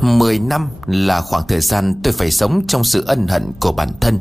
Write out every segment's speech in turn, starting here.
Mười năm là khoảng thời gian tôi phải sống trong sự ân hận của bản thân.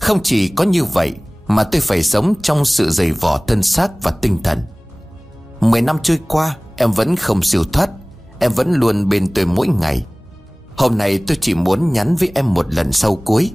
Không chỉ có như vậy Mà tôi phải sống trong sự dày vỏ thân xác và tinh thần. Mười năm trôi qua, Em vẫn không siêu thoát. Em vẫn luôn bên tôi mỗi ngày. Hôm nay tôi chỉ muốn nhắn với em một lần sau cuối.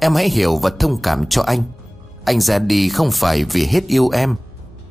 Em hãy hiểu và thông cảm cho anh. Anh ra đi không phải vì hết yêu em,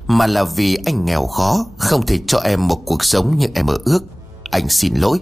Mà là vì anh nghèo khó Không thể cho em một cuộc sống như em mơ ước. Anh xin lỗi.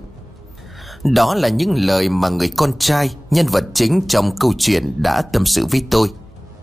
Đó là những lời mà người con trai, Nhân vật chính trong câu chuyện đã tâm sự với tôi.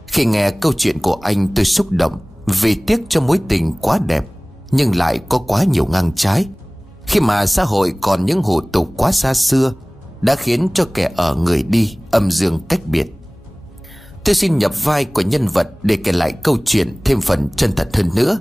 Khi nghe câu chuyện của anh, tôi xúc động Vì tiếc cho mối tình quá đẹp, Nhưng lại có quá nhiều ngang trái. Khi mà xã hội còn những hủ tục quá xa xưa, Đã khiến cho kẻ ở người đi Âm dương cách biệt. Tôi xin nhập vai của nhân vật Để kể lại câu chuyện thêm phần chân thật hơn nữa.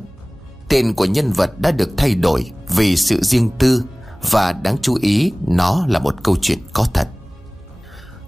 Tên của nhân vật đã được thay đổi Vì sự riêng tư và đáng chú ý, Nó là một câu chuyện có thật.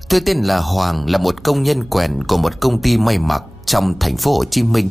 Tôi tên là Hoàng, Là một công nhân quèn của một công ty may mặc Trong thành phố Hồ Chí Minh.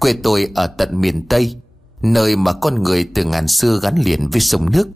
Quê tôi ở tận miền Tây, Nơi mà con người từ ngàn xưa gắn liền với sông nước.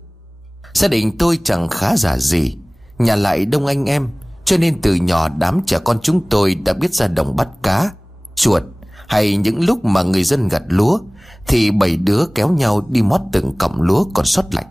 Gia đình tôi chẳng khá giả gì, Nhà lại đông anh em, Cho nên từ nhỏ đám trẻ con chúng tôi đã biết ra đồng bắt cá, Chuột Hay những lúc mà người dân gặt lúa Thì bảy đứa kéo nhau đi mót từng cọng lúa còn sót lạnh.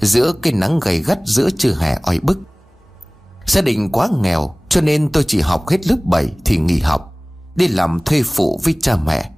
Giữa cái nắng gầy gắt giữa trưa hè oi bức. Gia đình quá nghèo, Cho nên tôi chỉ học hết lớp 7 thì nghỉ học, Đi làm thuê phụ với cha mẹ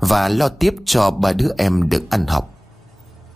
Và lo tiếp cho ba đứa em được ăn học.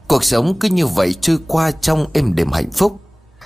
Cuộc sống cứ như vậy trôi qua trong êm đềm hạnh phúc.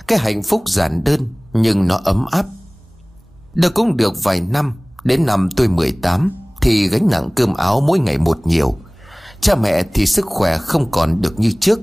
Cái hạnh phúc giản đơn, Nhưng nó ấm áp. Được cũng được vài năm, Đến năm tôi 18 Thì gánh nặng cơm áo mỗi ngày một nhiều. Cha mẹ thì sức khỏe không còn được như trước.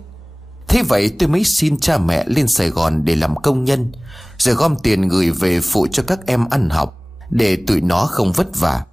Thế vậy tôi mới xin cha mẹ lên Sài Gòn để làm công nhân. Rồi gom tiền gửi về phụ cho các em ăn học, Để tụi nó không vất vả.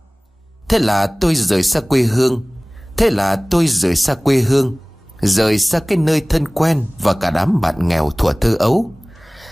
Thế là tôi rời xa quê hương. Thế là tôi rời xa quê hương, Rời xa cái nơi thân quen Và cả đám bạn nghèo thuở thơ ấu.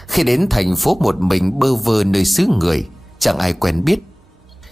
Khi đến thành phố một mình bơ vơ nơi xứ người, Chẳng ai quen biết.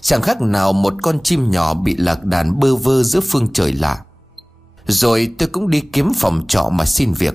Chẳng khác nào một con chim nhỏ bị lạc đàn bơ vơ giữa phương trời lạ. Rồi tôi cũng đi kiếm phòng trọ mà xin việc.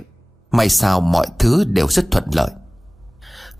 May sao mọi thứ đều rất thuận lợi.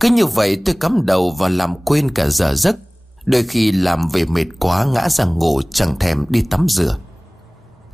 Cứ như vậy tôi cắm đầu và làm quên cả giờ giấc. Đôi khi làm về mệt quá ngã ra ngủ chẳng thèm đi tắm rửa.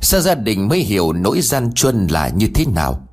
Sao gia đình mới hiểu nỗi gian truân là như thế nào?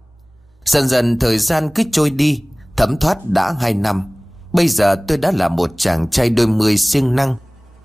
Dần dần thời gian cứ trôi đi, Thấm thoát đã hai năm. Bây giờ tôi đã là một chàng trai đôi mươi siêng năng,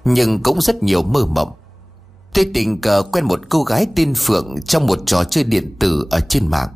Nhưng cũng rất nhiều mơ mộng. Tôi tình cờ quen một cô gái tên Phượng Trong một trò chơi điện tử ở trên mạng.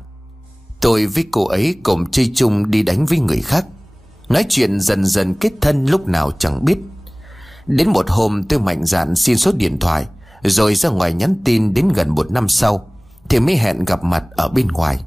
Tôi với cô ấy cùng chơi chung đi đánh với người khác. Nói chuyện dần dần kết thân lúc nào chẳng biết. Đến một hôm tôi mạnh dạn xin số điện thoại, Rồi ra ngoài nhắn tin đến gần một năm sau, Thì mới hẹn gặp mặt ở bên ngoài.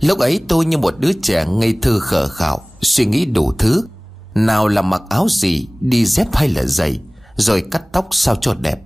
Lúc ấy tôi như một đứa trẻ ngây thơ khờ khạo, Suy nghĩ đủ thứ. Nào là mặc áo gì, Đi dép hay là giày, Rồi cắt tóc sao cho đẹp.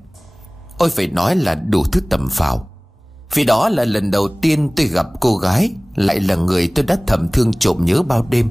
Ôi, phải nói là đủ thứ tầm phào. Vì đó là lần đầu tiên tôi gặp cô gái, Lại là người tôi đã thầm thương trộm nhớ bao đêm.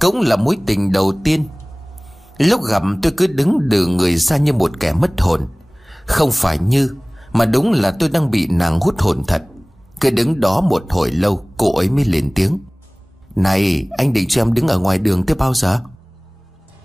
Cũng là mối tình đầu tiên. Lúc gặp tôi cứ đứng đừ người ra như một kẻ mất hồn. Không phải như, Mà đúng là tôi đang bị nàng hút hồn thật. Cứ đứng đó một hồi lâu, Cô ấy mới lên tiếng. Này, anh định cho em đứng ở ngoài đường tới bao giờ?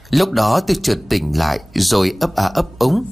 Lúc đó tôi chợt tỉnh lại, Rồi ấp à ấp ống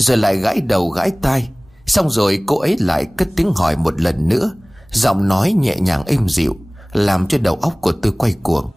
rồi lại gãi đầu gãi tai. Xong rồi cô ấy lại cất tiếng hỏi một lần nữa. Giọng nói nhẹ nhàng êm dịu, Làm cho đầu óc của tôi quay cuồng.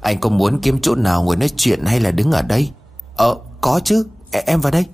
Anh có muốn kiếm chỗ nào ngồi nói chuyện hay là đứng ở đây? Ờ có chứ Em vào đây.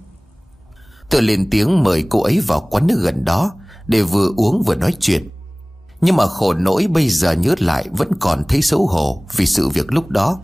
Tôi lên tiếng mời cô ấy vào quán nước gần đó Để vừa uống vừa nói chuyện. Nhưng mà khổ nỗi bây giờ nhớ lại Vẫn còn thấy xấu hổ Vì sự việc lúc đó.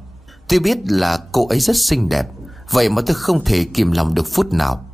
Tôi biết là cô ấy rất xinh đẹp, Vậy mà tôi không thể kìm lòng được phút nào.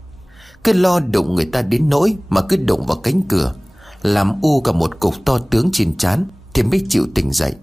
Cứ lo đụng người ta đến nỗi Mà cứ đụng vào cánh cửa Làm u cả một cục to tướng trên chán Thì mới chịu tỉnh dậy.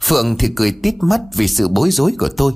Phượng thì cười tít mắt Vì sự bối rối của tôi.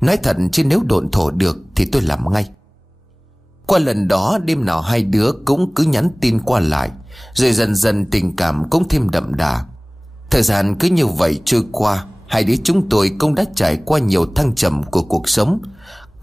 Nói thật chứ nếu độn thổ được Thì tôi làm ngay. Qua lần đó đêm nào hai đứa cũng cứ nhắn tin qua lại Rồi dần dần tình cảm cũng thêm đậm đà. Thời gian cứ như vậy trôi qua Hai đứa chúng tôi cũng đã trải qua nhiều thăng trầm của cuộc sống.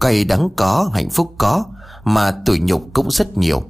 Cay đắng có, hạnh phúc có mà tủi nhục cũng rất nhiều.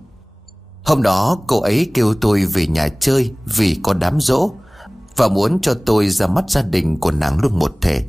Hôm đó, cô ấy kêu tôi về nhà chơi Vì có đám rỗ Và muốn cho tôi ra mắt gia đình của nàng luôn một thể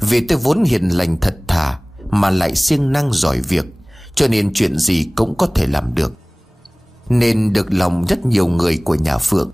Vì tôi vốn hiền lành thật thà Mà lại siêng năng giỏi việc, Cho nên chuyện gì cũng có thể làm được. Nên được lòng rất nhiều người của nhà Phượng.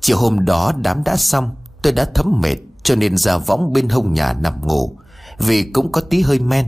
Chiều hôm đó đám đã xong, Tôi đã thấm mệt, Cho nên ra võng bên hông nhà nằm ngủ, Vì cũng có tí hơi men.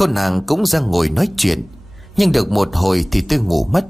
Cô nàng cũng ra ngồi nói chuyện, Nhưng được một hồi thì tôi ngủ mất.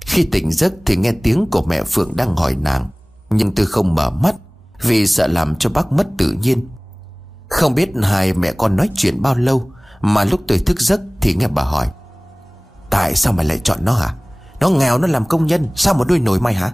Khi tỉnh giấc thì nghe tiếng của mẹ Phượng đang hỏi nàng, Nhưng tôi không mở mắt Vì sợ làm cho bác mất tự nhiên. Không biết hai mẹ con nói chuyện bao lâu Mà lúc tôi thức giấc thì nghe bà hỏi, Tại sao mày lại chọn nó hả? Nó nghèo nó làm công nhân, Sao mà nuôi nổi mày hả?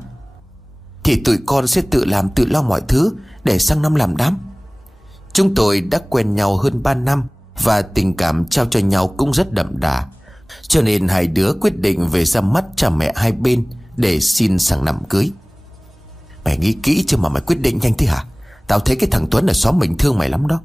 Thì tụi con sẽ tự làm tự lo mọi thứ Để sang năm làm đám. Chúng tôi đã quen nhau hơn 3 năm và tình cảm trao cho nhau cũng rất đậm đà. Cho nên hai đứa quyết định về ra mắt cha mẹ hai bên Để xin sang năm cưới. Mày nghĩ kỹ chứ mà mày quyết định nhanh thế hả? Tao thấy cái thằng Tuấn ở xóm mình thương mày lắm đó.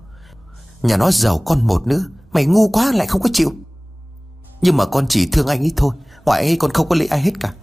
Nhà nó giàu con một nữa, Mày ngu quá lại không có chịu. Nhưng mà con chỉ thương anh ấy thôi Ngoài ấy con không có lấy ai hết cả.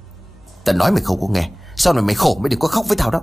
Tao nói mày không có nghe, Sau này mày khổ mới đừng có khóc với tao đó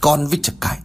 Con với chật cái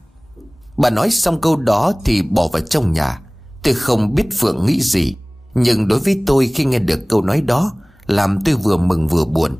Bà nói xong câu đó thì bỏ vào trong nhà. Tôi không biết Phượng nghĩ gì, Nhưng đối với tôi khi nghe được câu nói đó, Làm tôi vừa mừng vừa buồn.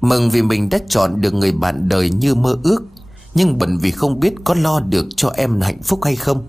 Mừng vì mình đã chọn được người bạn đời như mơ ước, Nhưng bận vì không biết có lo được cho em hạnh phúc hay không.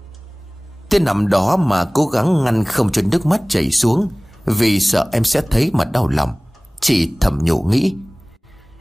Tôi nằm đó mà cố gắng ngăn không cho nước mắt chảy xuống, Vì sợ em sẽ thấy mà đau lòng, Chỉ thầm nhủ nghĩ.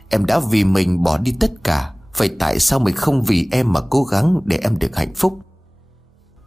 Em đã vì mình bỏ đi tất cả Vậy tại sao mình không vì em mà cố gắng để em được hạnh phúc?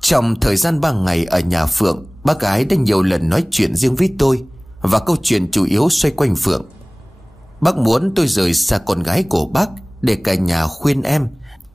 Trong thời gian 3 ngày ở nhà Phượng, Bác gái đã nhiều lần nói chuyện riêng với tôi Và câu chuyện chủ yếu xoay quanh Phượng. Bác muốn tôi rời xa con gái của bác Để cả nhà khuyên em,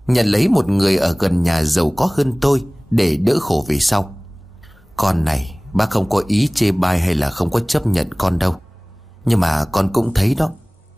Nhận lấy một người ở gần nhà giàu có hơn tôi Để đỡ khổ về sau. Con này, Bác không có ý chê bai hay là không có chấp nhận con đâu. Nhưng mà con cũng thấy đó,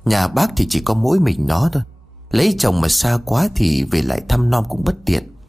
Nhà bác thì chỉ có mỗi mình nó thôi. Lấy chồng mà xa quá thì về lại thăm non cũng bất tiện.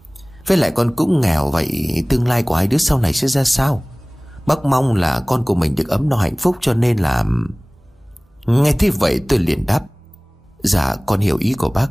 Với lại con cũng nghèo vậy, Tương lai của hai đứa sau này sẽ ra sao? Bác mong là con của mình được ấm no hạnh phúc cho nên là Nghe thế vậy tôi liền đáp. Dạ con hiểu ý của bác.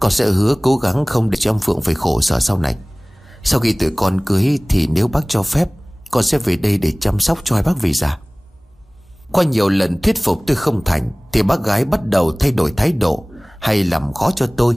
Con sẽ hứa cố gắng không để cho ông Phượng phải khổ sở sau này. Sau khi tụi con cưới Thì nếu bác cho phép, Con sẽ về đây để chăm sóc cho hai bác vì già. Qua nhiều lần thuyết phục tôi không thành, Thì bác gái bắt đầu thay đổi thái độ, Hay làm khó cho tôi.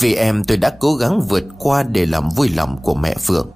Vì em tôi đã cố gắng vượt qua Để làm vui lòng của mẹ Phượng.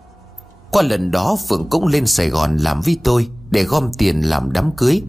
Qua lần đó, Phượng cũng lên Sài Gòn làm với tôi Để gom tiền làm đám cưới.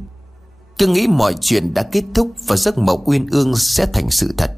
Cứ nghĩ mọi chuyện đã kết thúc Và giấc mộng uyên ương sẽ thành sự thật.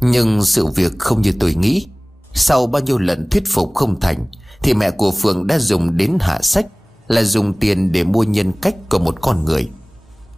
Nhưng sự việc không như tôi nghĩ. Sau bao nhiêu lần thuyết phục không thành, Thì mẹ của Phượng đã dùng đến hạ sách, Là dùng tiền để mua nhân cách của một con người.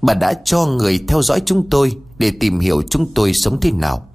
Bà đã cho người theo dõi chúng tôi Để tìm hiểu chúng tôi sống thế nào.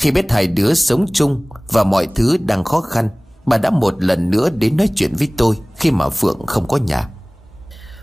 Khi biết hai đứa sống chung Và mọi thứ đang khó khăn Bà đã một lần nữa đến nói chuyện với tôi Khi mà Phượng không có nhà.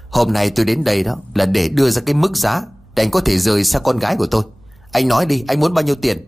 Hôm nay tôi đến đây đó Là để đưa ra cái mức giá Để anh có thể rời xa con gái của tôi. Anh nói đi anh muốn bao nhiêu tiền?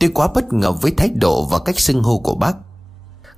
Tôi quá bất ngờ với thái độ và cách xưng hô của bác.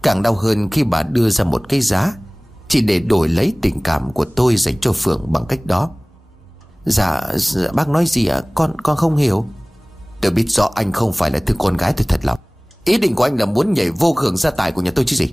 Càng đau hơn khi bà đưa ra một cái giá Chỉ để đổi lấy tình cảm của tôi dành cho Phượng bằng cách đó. Dạ, dạ bác nói gì ạ? Con con không hiểu. Tôi biết rõ anh không phải là thương con gái tôi thật lòng. Ý định của anh là muốn nhảy vô hưởng gia tài của nhà tôi chứ gì?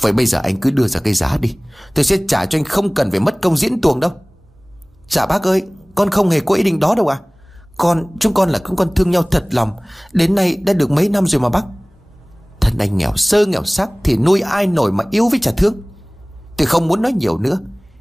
Vậy bây giờ anh cứ đưa ra cái giá đi. Tôi sẽ trả cho anh không cần phải mất công diễn tuồng đâu. Dạ bác ơi, Con không hề có ý định đó đâu à. Con, Chúng con là chúng con thương nhau thật lòng. Đến nay đã được mấy năm rồi mà bác. Thân anh nghèo sơ nghèo sắc Thì nuôi ai nổi mà yêu với trả thương? Tôi không muốn nói nhiều nữa.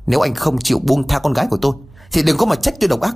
Nếu anh không chịu buông tha con gái của tôi, Thì đừng có mà trách tôi độc ác.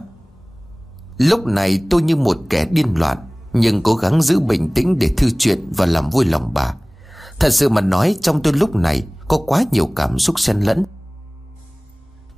Lúc này tôi như một kẻ điên loạn, Nhưng cố gắng giữ bình tĩnh để thư chuyện Và làm vui lòng bà. Thật sự mà nói, trong tôi lúc này Có quá nhiều cảm xúc xen lẫn.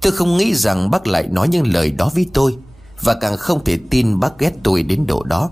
Tôi không nghĩ rằng bác lại nói những lời đó với tôi, Và càng không thể tin bác ghét tôi đến độ đó.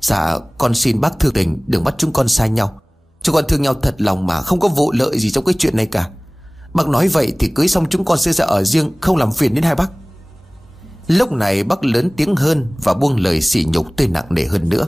Dạ con xin bác thương tình, Đừng bắt chúng con sai nhau. Chúng con thương nhau thật lòng mà Không có vụ lợi gì trong cái chuyện này cả. Bác nói vậy thì cưới xong chúng con sẽ ra ở riêng, Không làm phiền đến hai bác. Lúc này bác lớn tiếng hơn Và buông lời sỉ nhục tôi nặng nề hơn nữa.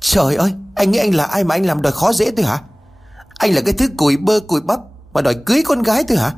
Trời ơi, Anh nghĩ anh là ai mà anh làm đòi khó dễ tôi hả? Anh là cái thứ cùi bơ cùi bắp Mà đòi cưới con gái tôi hả?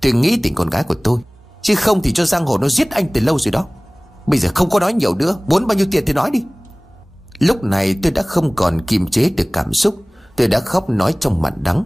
Tôi nghĩ tình con gái của tôi, Chứ không thì cho giang hồ nó giết anh từ lâu rồi đó. Bây giờ không có nói nhiều nữa, Muốn bao nhiêu tiền thì nói đi. Lúc này tôi đã không còn kiềm chế được cảm xúc, Tôi đã khóc nói trong mặn đắng.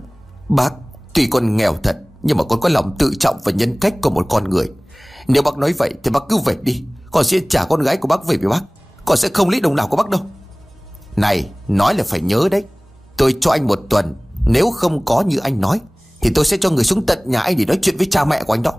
Bác, Tuy con nghèo thật, Nhưng mà con có lòng tự trọng và nhân cách của một con người. Nếu bác nói vậy thì bác cứ về đi. Con sẽ trả con gái của bác về với bác. Con sẽ không lấy đồng nào của bác đâu. Này, nói là phải nhớ đấy. Tôi cho anh một tuần. Nếu không có như anh nói, Thì tôi sẽ cho người xuống tận nhà anh để nói chuyện với cha mẹ của anh đó.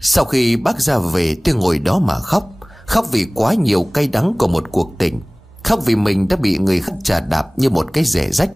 Sau khi bác ra về, tôi ngồi đó mà khóc. Khóc vì quá nhiều cay đắng của một cuộc tình. Khóc vì mình đã bị người khác trà đạp như một cái rẻ rách.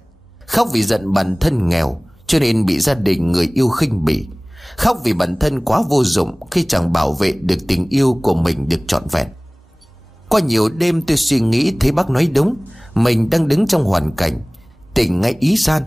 Khóc vì giận bản thân nghèo, Cho nên bị gia đình người yêu khinh bỉ. Khóc vì bản thân quá vô dụng Khi chẳng bảo vệ được tình yêu của mình được trọn vẹn. Qua nhiều đêm tôi suy nghĩ thấy bác nói đúng Mình đang đứng trong hoàn cảnh Tình ngay ý san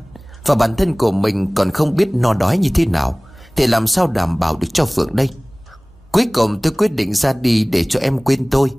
Và bản thân của mình còn không biết no đói như thế nào Thì làm sao đảm bảo được cho Phượng đây? Cuối cùng tôi quyết định ra đi để cho em quên tôi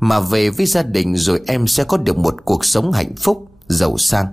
Mà về với gia đình rồi em sẽ có được một cuộc sống hạnh phúc, giàu sang.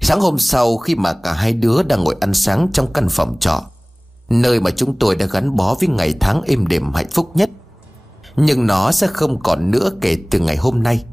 Sáng hôm sau khi mà cả hai đứa đang ngồi ăn sáng trong căn phòng trọ Nơi mà chúng tôi đã gắn bó với ngày tháng êm đềm hạnh phúc nhất. Nhưng nó sẽ không còn nữa kể từ ngày hôm nay.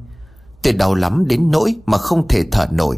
Tôi đau lắm đến nỗi mà không thể thở nổi.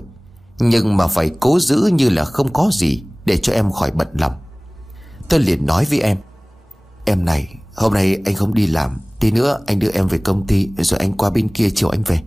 Nhưng mà phải cố giữ như là không có gì Để cho em khỏi bận lòng. Tôi liền nói với em Em này, hôm nay anh không đi làm. Tí nữa anh đưa em về công ty, Rồi anh qua bên kia chiều anh về.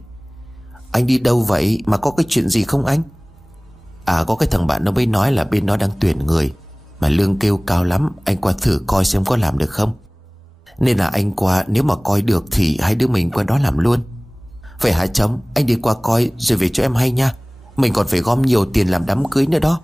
Anh đi đâu vậy? Mà có cái chuyện gì không anh? À có cái thằng bạn nó mới nói là bên nó đang tuyển người. Mà lương kêu cao lắm, Anh qua thử coi xem có làm được không. Nên là anh qua, nếu mà coi được Thì hai đứa mình qua đó làm luôn. Vậy hả chấm Anh đi qua coi rồi về cho em hay nha. Mình còn phải gom nhiều tiền làm đám cưới nữa đó.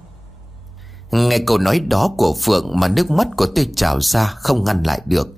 Nghe câu nói đó của Phượng Mà nước mắt của tôi trào ra, Không ngăn lại được.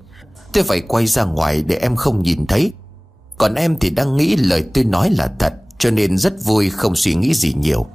Tôi phải quay ra ngoài để em không nhìn thấy. Còn em thì đang nghĩ lời tôi nói là thật, Cho nên rất vui không suy nghĩ gì nhiều.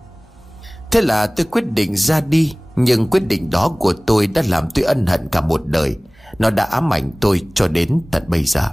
Thế là tôi quyết định ra đi. Nhưng quyết định đó của tôi đã làm tôi ân hận cả một đời. Nó đã ám ảnh tôi cho đến tận bây giờ.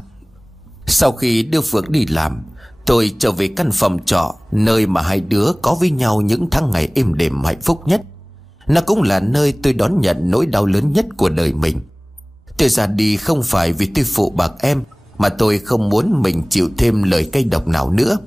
Sau khi đưa Phượng đi làm, Tôi trở về căn phòng trọ Nơi mà hai đứa có với nhau những tháng ngày êm đềm hạnh phúc nhất. Nó cũng là nơi tôi đón nhận nỗi đau lớn nhất của đời mình. Tôi ra đi không phải vì tôi phụ bạc em, Mà tôi không muốn mình chịu thêm lời cay độc nào nữa.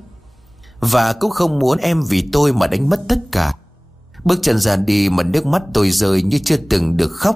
Và cũng không muốn em vì tôi mà đánh mất tất cả. Bước chân ra đi mà nước mắt tôi rơi như chưa từng được khóc.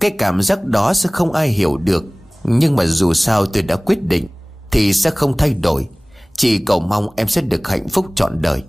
Cái cảm giác đó sẽ không ai hiểu được. Nhưng mà dù sao tôi đã quyết định, Thì sẽ không thay đổi. Chỉ cầu mong em sẽ được hạnh phúc trọn đời.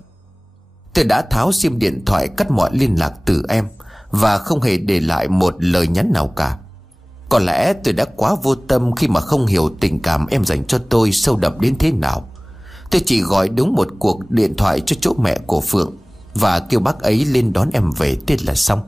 Tôi đã tháo sim điện thoại cắt mọi liên lạc từ em, Và không hề để lại một lời nhắn nào cả. Có lẽ tôi đã quá vô tâm khi mà không hiểu tình cảm em dành cho tôi sâu đậm đến thế nào. Tôi chỉ gọi đúng một cuộc điện thoại cho chỗ mẹ của Phượng và kêu bác ấy lên đón em về tiết là xong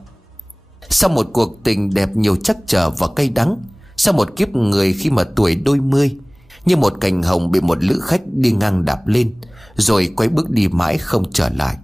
Sau một cuộc tình đẹp nhiều chắc chờ và cay đắng, Sau một kiếp người khi mà tuổi đôi mươi, Như một cành hồng bị một lữ khách đi ngang đạp lên, Rồi quay bước đi mãi không trở lại.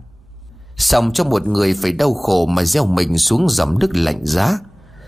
Xong cho một người phải đau khổ mà gieo mình xuống dòng nước lạnh giá,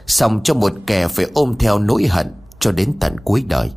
Xong cho một kẻ phải ôm theo nỗi hận cho đến tận cuối đời.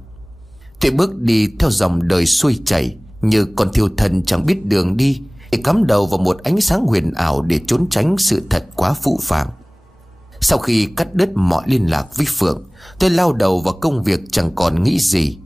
Tôi bước đi theo dòng đời xuôi chảy, Như con thiêu thần chẳng biết đường đi y cắm đầu vào một ánh sáng huyền ảo Để trốn tránh sự thật quá phụ phàng. Sau khi cắt đứt mọi liên lạc với Phượng, Tôi lao đầu vào công việc chẳng còn nghĩ gì.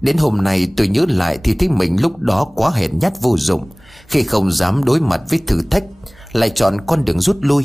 Đến hôm nay tôi nhớ lại Thì thấy mình lúc đó quá hèn nhát vô dụng. Khi không dám đối mặt với thử thách, Lại chọn con đường rút lui.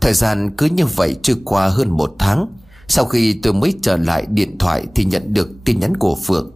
Thời gian cứ như vậy trôi qua hơn một tháng. Sau khi tôi mới trở lại điện thoại Thì nhận được tin nhắn của Phượng.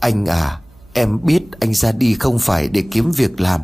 Anh à Em biết anh ra đi không phải để kiếm việc làm,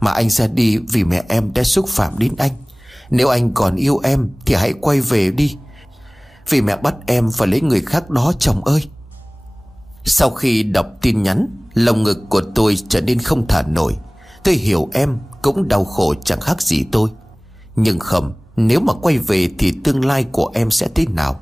Mà anh ra đi vì mẹ em đã xúc phạm đến anh. Nếu anh còn yêu em Thì hãy quay về đi, Vì mẹ bắt em phải lấy người khác đó, chồng ơi. Sau khi đọc tin nhắn Lòng ngực của tôi trở nên không thả nổi. Tôi hiểu em cũng đau khổ chẳng khác gì tôi. Nhưng không Nếu mà quay về thì tương lai của em sẽ thế nào?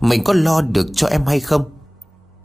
Mình có lo được cho em hay không?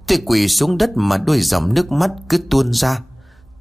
Tôi quỳ xuống đất mà đôi dòng nước mắt cứ tuôn ra.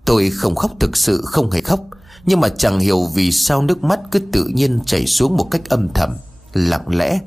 Tôi không khóc thực sự không hề khóc. Nhưng mà chẳng hiểu vì sao nước mắt cứ tự nhiên chảy xuống một cách âm thầm Lặng lẽ.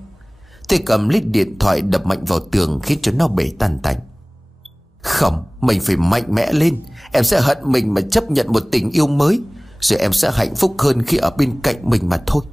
Tôi cầm lít điện thoại đập mạnh vào tường khiến cho nó bể tan tành. Không, mình phải mạnh mẽ lên. Em sẽ hận mình mà chấp nhận một tình yêu mới. Rồi em sẽ hạnh phúc hơn khi ở bên cạnh mình mà thôi.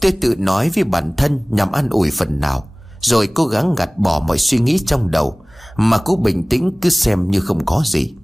Tôi tự nói với bản thân nhằm an ủi phần nào Rồi cố gắng gạt bỏ mọi suy nghĩ trong đầu mà cố bình tĩnh cứ xem như không có gì.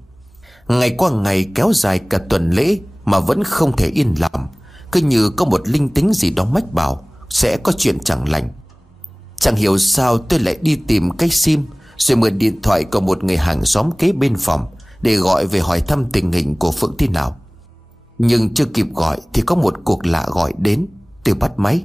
Ngày qua ngày kéo dài cả tuần lễ Mà vẫn không thể yên lòng. Cứ như có một linh tính gì đó mách bảo Sẽ có chuyện chẳng lành. Chẳng hiểu sao tôi lại đi tìm cái sim Rồi mượn điện thoại của một người hàng xóm kế bên phòng Để gọi về hỏi thăm tình hình của Phượng thế nào Nhưng chưa kịp gọi Thì có một cuộc lạ gọi đến Tôi bắt máy.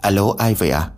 Alo ai vậy à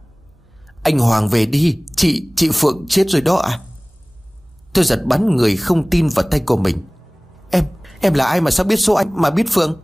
Anh Hoàng về đi Chị, chị Phượng chết rồi đó à Tôi giật bắn người không tin vào tay của mình. Em, em là ai mà sao biết số anh mà biết Phượng?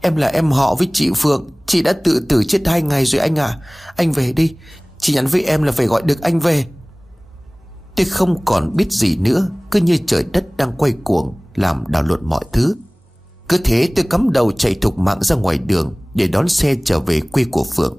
Em là em họ với chị Phượng. Chị đã tự tử chết hai ngày rồi anh à. Anh về đi. Chị nhắn với em là phải gọi được anh về. Tôi không còn biết gì nữa. Cứ như trời đất đang quay cuồng Làm đảo lộn mọi thứ. Cứ thế tôi cắm đầu chạy thục mạng ra ngoài đường Để đón xe trở về quê của Phượng.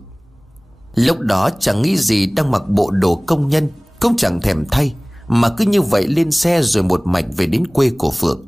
Lúc đó chẳng nghĩ gì đang mặc bộ đồ công nhân Cũng chẳng thèm thay. Mà cứ như vậy lên xe rồi một mạch về đến quê của Phượng.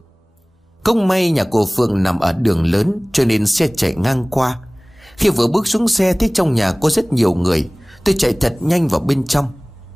Công may nhà của Phượng nằm ở đường lớn Cho nên xe chạy ngang qua. Khi vừa bước xuống xe thấy trong nhà có rất nhiều người, Tôi chạy thật nhanh vào bên trong.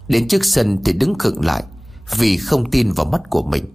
Đến trước sân thì đứng khựng lại Vì không tin vào mắt của mình.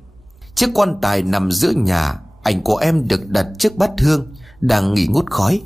Chiếc quan tài nằm giữa nhà, Ảnh của em được đặt trước bát hương, Đang nghỉ ngút khói.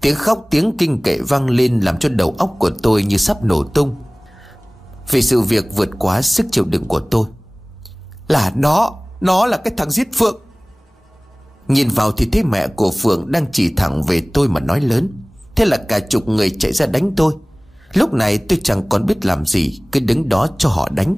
Tiếng khóc tiếng kinh kệ vang lên Làm cho đầu óc của tôi như sắp nổ tung. Vì sự việc vượt quá sức chịu đựng của tôi. Là nó Nó là cái thằng giết Phượng. Nhìn vào thì thấy mẹ của Phượng Đang chỉ thẳng về tôi mà nói lớn. Thế là cả chục người chạy ra đánh tôi. Lúc này tôi chẳng còn biết làm gì, Cứ đứng đó cho họ đánh.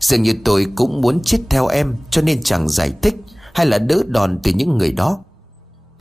Dường như tôi cũng muốn chết theo em, Cho nên chẳng giải thích Hay là đỡ đòn từ những người đó.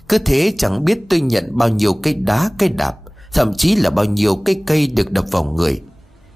Cứ thế chẳng biết tôi nhận bao nhiêu cây đá cây đạp, Thậm chí là bao nhiêu cây cây được đập vào người.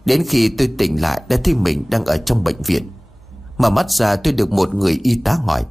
Đến khi tôi tỉnh lại Đã thấy mình đang ở trong bệnh viện. Mà mắt ra tôi được một người y tá hỏi,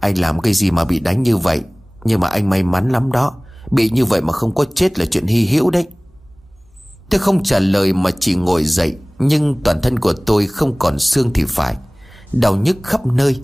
Anh làm cái gì mà bị đánh như vậy? Nhưng mà anh may mắn lắm đó. Bị như vậy mà không có chết là chuyện hy hữu đấy. Tôi không trả lời mà chỉ ngồi dậy, Nhưng toàn thân của tôi không còn xương thì phải. Đau nhức khắp nơi,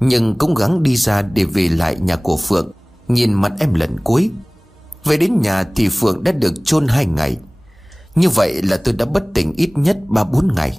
Nhưng cũng gắng đi ra để về lại nhà của Phượng, Nhìn mặt em lần cuối. Về đến nhà thì Phượng đã được chôn hai ngày. Như vậy là tôi đã bất tỉnh ít nhất ba bốn ngày.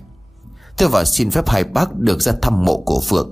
Tôi vào xin phép hai bác được ra thăm mộ của Phượng.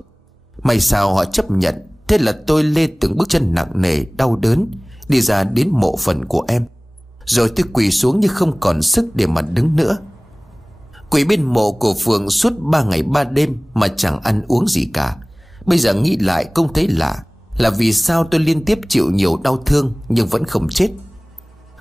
May sao họ chấp nhận, Thế là tôi lê từng bước chân nặng nề, Đau đớn, Đi ra đến mộ phần của em. Rồi tôi quỳ xuống như không còn sức để mà đứng nữa. Quỳ bên mộ của Phượng suốt ba ngày ba đêm Mà chẳng ăn uống gì cả. Bây giờ nghĩ lại cũng thấy lạ, Là vì sao tôi liên tiếp chịu nhiều đau thương Nhưng vẫn không chết.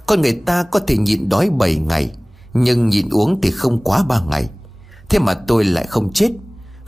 Con người ta có thể nhịn đói 7 ngày, Nhưng nhịn uống thì không quá ba ngày. Thế mà tôi lại không chết,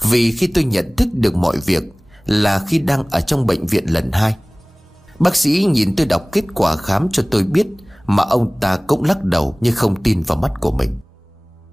Vì khi tôi nhận thức được mọi việc Là khi đang ở trong bệnh viện lần hai. Bác sĩ nhìn tôi đọc kết quả khám cho tôi biết mà ông ta cũng lắc đầu như không tin vào mắt của mình.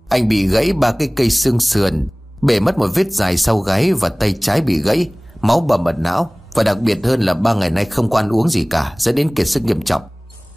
Anh bị gãy ba cái cây xương sườn, Bể mất một vết dài sau gáy Và tay trái bị gãy, Máu bầm mật não Và đặc biệt hơn là ba ngày nay không có ăn uống gì cả, Dẫn đến kiệt sức nghiêm trọng.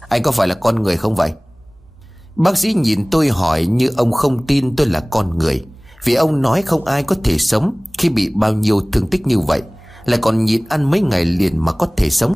Anh có phải là con người không vậy? Bác sĩ nhìn tôi hỏi như ông không tin tôi là con người. Vì ông nói không ai có thể sống Khi bị bao nhiêu thương tích như vậy, Lại còn nhịn ăn mấy ngày liền mà có thể sống.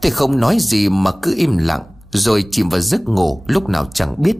Tôi không nói gì mà cứ im lặng, rồi chìm vào giấc ngủ lúc nào chẳng biết.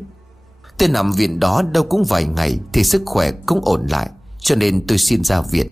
Tôi nằm viện đó đâu cũng vài ngày Thì sức khỏe cũng ổn lại, Cho nên tôi xin ra viện.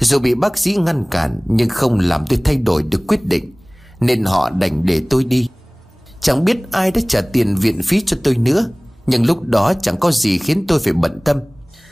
Dù bị bác sĩ ngăn cản Nhưng không làm tôi thay đổi được quyết định, Nên họ đành để tôi đi. Chẳng biết ai đã trả tiền viện phí cho tôi nữa, Nhưng lúc đó chẳng có gì khiến tôi phải bận tâm.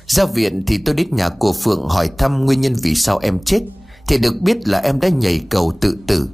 Ra viện thì tôi đến nhà của Phượng hỏi thăm nguyên nhân vì sao em chết, Thì được biết là em đã nhảy cầu tự tử.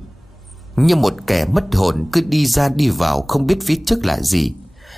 Như một kẻ mất hồn, cứ đi ra đi vào, không biết phía trước là gì.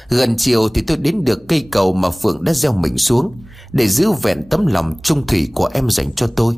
Gần chiều thì tôi đến được cây cầu mà Phượng đã gieo mình xuống, Để giữ vẹn tấm lòng trung thủy của em dành cho tôi.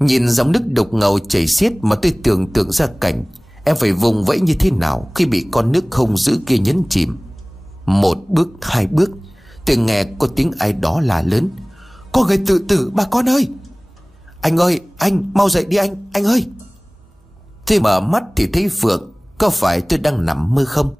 Nhìn dòng nước đục ngầu chảy xiết mà tôi tưởng tượng ra cảnh Em phải vùng vẫy như thế nào khi bị con nước không giữ kia nhấn chìm? Một bước, hai bước. Tôi nghe có tiếng ai đó là lớn. Có người tự tử, bà con ơi! Anh ơi, anh, mau dậy đi anh Anh ơi! Tôi mở mắt thì thấy Phượng, Có phải tôi đang nằm mơ không?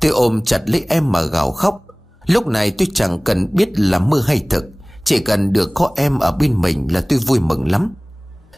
Tôi ôm chặt lấy em mà gào khóc. Lúc này tôi chẳng cần biết là mơ hay thực. Chỉ cần được có em ở bên mình là tôi vui mừng lắm.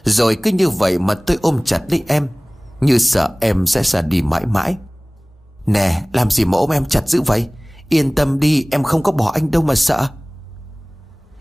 Rồi cứ như vậy mà tôi ôm chặt lấy em. Như sợ em sẽ ra đi mãi mãi. Nè làm gì mà ôm em chặt dữ vậy? Yên tâm đi em không có bỏ anh đâu mà sợ.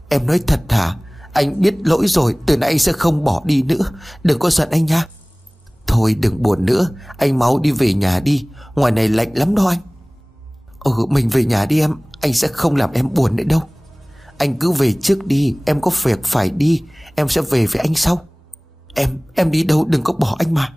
Em nói thật hả? Anh biết lỗi rồi Từ nay anh sẽ không bỏ đi nữa. Đừng có giận anh nha. Thôi đừng buồn nữa. Anh máu đi về nhà đi. Ngoài này lạnh lắm đó anh. Ừ mình về nhà đi em. Anh sẽ không làm em buồn nữa đâu. Anh cứ về trước đi. Em có việc phải đi. Em sẽ về với anh sau. Em, em đi đâu đừng có bỏ anh mà.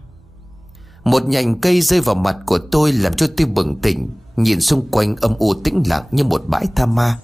Một nhành cây rơi vào mặt của tôi Làm cho tôi bừng tỉnh, Nhìn xung quanh âm u tĩnh lặng như một bãi tha ma.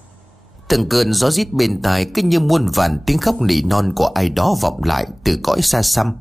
Từng cơn gió rít bên tai Cứ như muôn vàn tiếng khóc nỉ non của ai đó vọng lại Từ cõi xa xăm.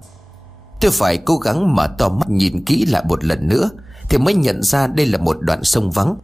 Tôi phải cố gắng mở to mắt nhìn kỹ lại một lần nữa Thì mới nhận ra đây là một đoạn sông vắng.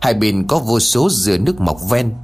Hai bên có vô số dừa nước mọc ven.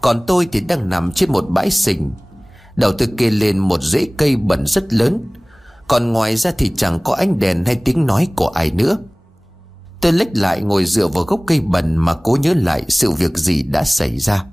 Còn tôi thì đang nằm trên một bãi sình. Đầu tôi kê lên một rễ cây bẩn rất lớn. Còn ngoài ra thì chẳng có ánh đèn hay tiếng nói của ai nữa. Tôi lách lại ngồi dựa vào gốc cây bần Mà cố nhớ lại sự việc gì đã xảy ra.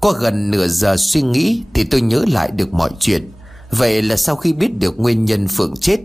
Qua gần nửa giờ suy nghĩ Thì tôi nhớ lại được mọi chuyện. Vậy là sau khi biết được nguyên nhân Phượng chết,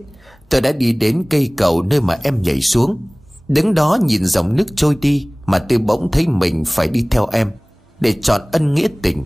Tôi đã đi đến cây cầu nơi mà em nhảy xuống. Đứng đó nhìn dòng nước trôi đi Mà tôi bỗng thấy mình phải đi theo em Để chọn ân nghĩa tình.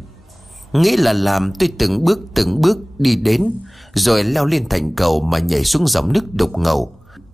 Nghĩ là làm, tôi từng bước từng bước đi đến, Rồi leo lên thành cầu mà nhảy xuống dòng nước đục ngầu,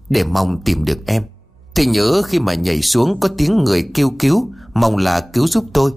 Để mong tìm được em. Tôi nhớ khi mà nhảy xuống có tiếng người kêu cứu, Mong là cứu giúp tôi.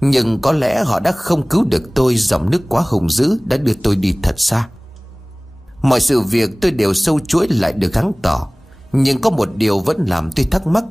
Nhưng có lẽ họ đã không cứu được tôi, Dòng nước quá hùng dữ đã đưa tôi đi thật xa. Mọi sự việc tôi đều sâu chuỗi lại được gắng tỏ. Nhưng có một điều vẫn làm tôi thắc mắc,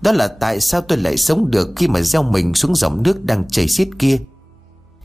Đó là tại sao tôi lại sống được khi mà gieo mình xuống dòng nước đang chảy xiết kia?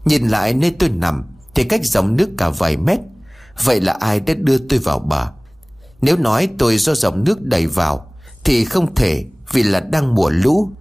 Nhìn lại nơi tôi nằm Thì cách dòng nước cả vài mét. Vậy là ai đã đưa tôi vào bờ? Nếu nói tôi do dòng nước đẩy vào Thì không thể Vì là đang mùa lũ.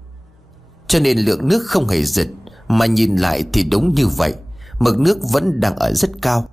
Cho nên lượng nước không hề dịch Mà nhìn lại thì đúng như vậy. Mực nước vẫn đang ở rất cao.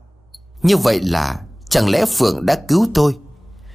Như vậy là Chẳng lẽ Phượng đã cứu tôi?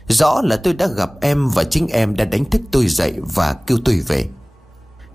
Rõ là tôi đã gặp em Và chính em đã đánh thức tôi dậy Và kêu tôi về.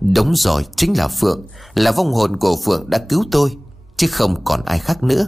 Đúng rồi, chính là Phượng, Là vong hồn của Phượng đã cứu tôi. Chứ không còn ai khác nữa.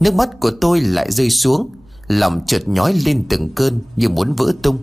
Nước mắt của tôi lại rơi xuống, Lòng chợt nhói lên từng cơn Như muốn vỡ tung.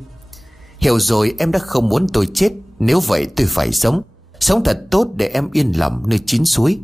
Hiểu rồi em đã không muốn tôi chết, Nếu vậy tôi phải sống. Sống thật tốt để em yên lòng nơi chín suối.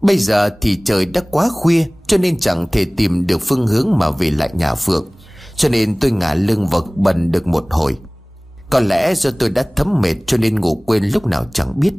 Bây giờ thì trời đã quá khuya, Cho nên chẳng thể tìm được phương hướng mà về lại nhà Phượng. Cho nên tôi ngả lưng vật bần được một hồi. Có lẽ do tôi đã thấm mệt cho nên ngủ quên lúc nào chẳng biết.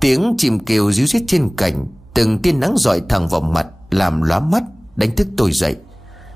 Tiếng chim kêu ríu rít trên cành Từng tia nắng dọi thẳng vào mặt, Làm lóa mắt, đánh thức tôi dậy.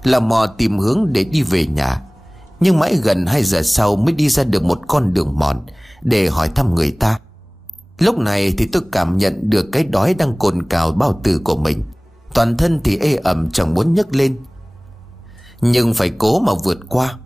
Là mò tìm hướng để đi về nhà. Nhưng mãi gần 2 giờ sau Mới đi ra được một con đường mòn Để hỏi thăm người ta. Lúc này thì tôi cảm nhận được Cái đói đang cồn cào bao tử của mình. Toàn thân thì ê ẩm chẳng muốn nhấc lên. Nhưng phải cố mà vượt qua.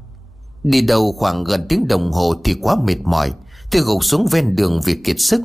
Đi đầu khoảng gần tiếng đồng hồ Thì quá mệt mỏi. Tôi gục xuống ven đường vì kiệt sức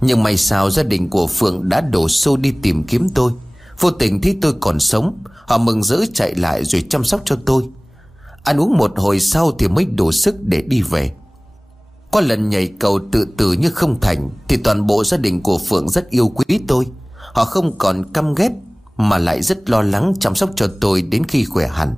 nhưng may sao gia đình của Phượng đã đổ xô đi tìm kiếm tôi. Vô tình thấy tôi còn sống, Họ mừng rỡ chạy lại rồi chăm sóc cho tôi. Ăn uống một hồi sau thì mới đủ sức để đi về. Qua lần nhảy cầu tự tử như không thành, Thì toàn bộ gia đình của Phượng rất yêu quý tôi. Họ không còn căm ghét, Mà lại rất lo lắng chăm sóc cho tôi đến khi khỏe hẳn.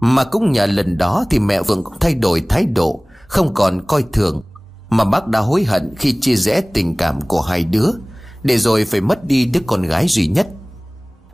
Mà cũng nhờ lần đó thì mẹ Phượng cũng thay đổi thái độ, Không còn coi thường mà bác đã hối hận khi chia rẽ tình cảm của hai đứa, Để rồi phải mất đi đứa con gái duy nhất.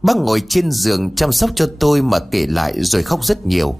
Bác ngồi trên giường chăm sóc cho tôi mà kể lại rồi khóc rất nhiều.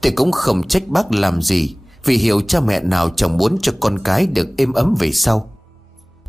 Tôi cũng không trách bác làm gì, Vì hiểu cha mẹ nào chẳng muốn cho con cái được êm ấm về sau.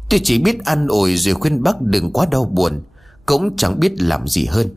Tôi chỉ biết ăn ổi rồi khuyên bác đừng quá đau buồn, Cũng chẳng biết làm gì hơn.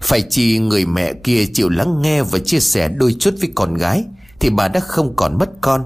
Phải chi người mẹ kia chịu lắng nghe và chia sẻ đôi chút với con gái, Thì bà đã không còn mất con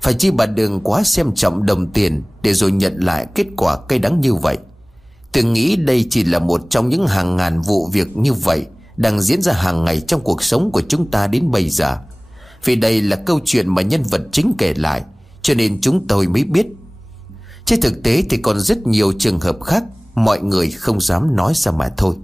phải chi bà đừng quá xem trọng đồng tiền Để rồi nhận lại kết quả cay đắng như vậy. Tôi nghĩ đây chỉ là một trong những hàng ngàn vụ việc như vậy Đang diễn ra hàng ngày trong cuộc sống của chúng ta đến bây giờ. Vì đây là câu chuyện mà nhân vật chính kể lại, Cho nên chúng tôi mới biết. Trên thực tế thì còn rất nhiều trường hợp khác Mọi người không dám nói ra mà thôi.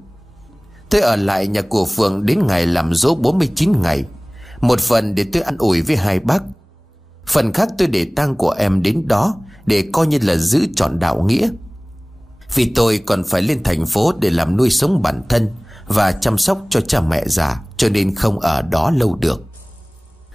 Tôi ở lại nhà của Phượng đến ngày làm dỗ 49 ngày. Một phần để tôi ăn ủi với hai bác Phần khác tôi để tang của em đến đó, Để coi như là giữ trọn đạo nghĩa. Vì tôi còn phải lên thành phố Để làm nuôi sống bản thân Và chăm sóc cho cha mẹ già, Cho nên không ở đó lâu được.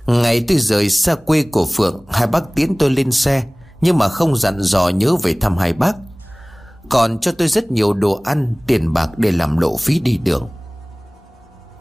Ngày tôi rời xa quê của Phượng, Hai bác tiến tôi lên xe, Nhưng mà không dặn dò nhớ về thăm hai bác. Còn cho tôi rất nhiều đồ ăn, Tiền bạc để làm lộ phí đi đường.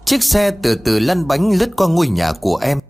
Chiếc xe từ từ lăn bánh lướt qua ngôi nhà của em.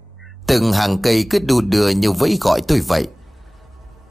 Từng hàng cây cứ đu đưa như vẫy gọi tôi vậy.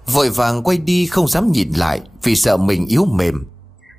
Vội vàng quay đi không dám nhìn lại Vì sợ mình yếu mềm.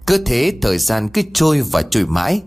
Cứ thế thời gian cứ trôi và trôi mãi.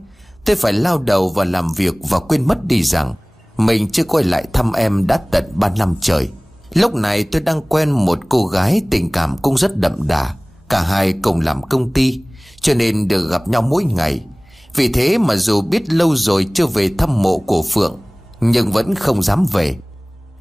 Tôi phải lao đầu vào làm việc Và quên mất đi rằng Mình chưa quay lại thăm em đã tận 3 năm trời. Lúc này tôi đang quen một cô gái Tình cảm cũng rất đậm đà. Cả hai cùng làm công ty, Cho nên được gặp nhau mỗi ngày. Vì thế mà dù biết lâu rồi chưa về thăm mộ của Phượng nhưng vẫn không dám về.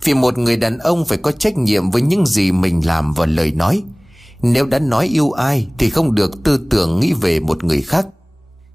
Vì một người đàn ông phải có trách nhiệm với những gì mình làm và lời nói. Nếu đã nói yêu ai Thì không được tư tưởng nghĩ về một người khác.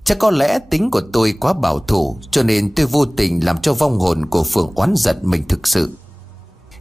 Chắc có lẽ tính của tôi quá bảo thủ, Cho nên tôi vô tình làm cho vong hồn của Phượng oán giận mình thực sự.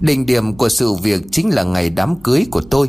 Đỉnh điểm của sự việc chính là ngày đám cưới của tôi.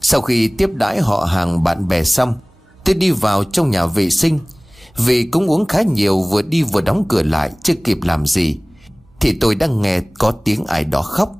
Sau khi tiếp đãi họ hàng bạn bè xong, Tôi đi vào trong nhà vệ sinh. Vì cũng uống khá nhiều vừa đi vừa đóng cửa lại, Chưa kịp làm gì. Thì tôi đang nghe có tiếng ai đó khóc.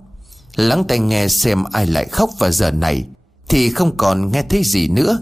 Lắng tai nghe xem ai lại khóc vào giờ này, Thì không còn nghe thấy gì nữa.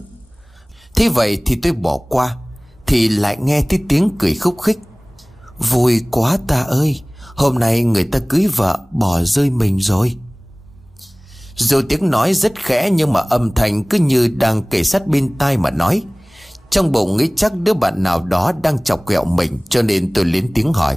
Thế vậy thì tôi bỏ qua, Thì lại nghe thấy tiếng cười khúc khích. Vui quá ta ơi, Hôm nay người ta cưới vợ bỏ rơi mình rồi. Dù tiếng nói rất khẽ nhưng mà âm thanh cứ như đang kể sát bên tai mà nói. Trong bụng nghĩ chắc đứa bạn nào đó đang chọc ghẹo mình cho nên tôi lên tiếng hỏi.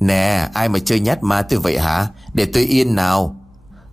Nè, ai mà chơi nhát ma tôi vậy hả? Để tôi yên nào.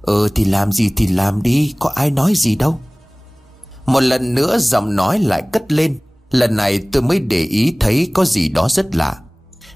Ừ thì làm gì thì làm đi, Có ai nói gì đâu. Một lần nữa giọng nói lại cất lên. Lần này tôi mới để ý thấy có gì đó rất lạ.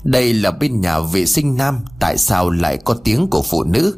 Đây là bên nhà vệ sinh nam, Tại sao lại có tiếng của phụ nữ?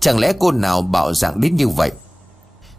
Chẳng lẽ cô nào bạo dạng đến như vậy?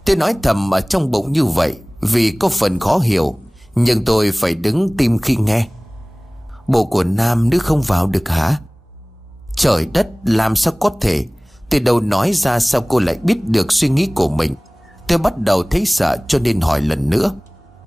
Tôi nói thầm ở trong bụng như vậy, Vì có phần khó hiểu. Nhưng tôi phải đứng tim khi nghe. Bộ của nam nữ không vào được hả? Trời đất, làm sao có thể? Từ đầu nói ra sao cô lại biết được suy nghĩ của mình? Tôi bắt đầu thấy sợ cho nên hỏi lần nữa.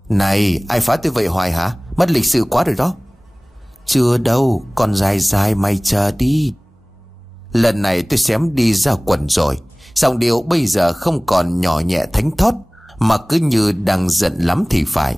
Này, ai phá tôi vậy hoài hả? Mất lịch sự quá rồi đó. Chưa đâu, Còn dài dài mày chờ đi. Lần này tôi xém đi ra quần rồi. Dòng điệu bây giờ không còn nhỏ nhẹ thánh thót, Mà cứ như đang giận lắm thì phải.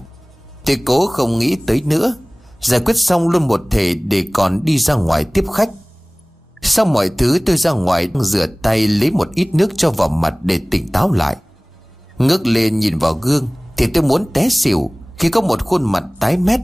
Tôi cố không nghĩ tới nữa. Giải quyết xong luôn một thể để còn đi ra ngoài tiếp khách. Sau mọi thứ tôi ra ngoài rửa tay lấy một ít nước cho vào mặt để tỉnh táo lại. Ngước lên nhìn vào gương Thì tôi muốn té xỉu. Khi có một khuôn mặt tái mét,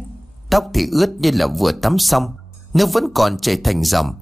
Tóc thì ướt như là vừa tắm xong, Nước vẫn còn chảy thành dòng.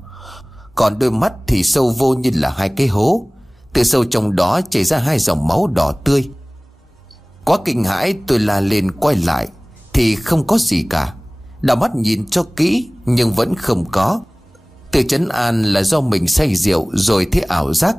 Còn đôi mắt thì sâu vô như là hai cái hố. Từ sâu trong đó chảy ra hai dòng máu đỏ tươi. Quá kinh hãi, tôi la lên quay lại Thì không có gì cả. Đào mắt nhìn cho kỹ Nhưng vẫn không có. Từ chấn an là do mình say rượu Rồi thấy ảo giác.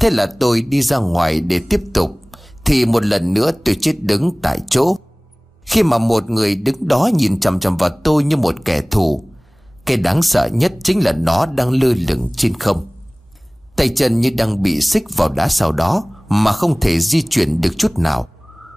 Thế là tôi đi ra ngoài để tiếp tục. Thì một lần nữa tôi chết đứng tại chỗ. Khi mà một người đứng đó nhìn chằm chằm vào tôi như một kẻ thù, Cái đáng sợ nhất chính là nó đang lơ lửng trên không. Tay chân như đang bị xích vào đá sau đó Mà không thể di chuyển được chút nào.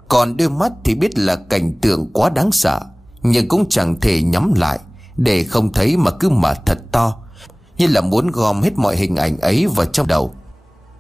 Còn đôi mắt thì biết là cảnh tượng quá đáng sợ, Nhưng cũng chẳng thể nhắm lại Để không thấy mà cứ mở thật to. Như là muốn gom hết mọi hình ảnh ấy vào trong đầu.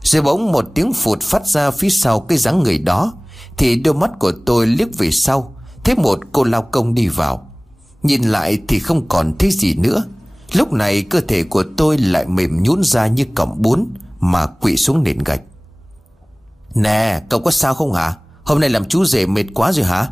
Rồi bỗng một tiếng phụt phát ra phía sau cái dáng người đó, Thì đôi mắt của tôi liếc về sau, Thấy một cô lao công đi vào. Nhìn lại thì không còn thấy gì nữa. Lúc này cơ thể của tôi lại mềm nhũn ra như cọng bún Mà quỵ xuống nền gạch. Nè, cậu có sao không hả? Hôm nay làm chú rể mệt quá rồi hả?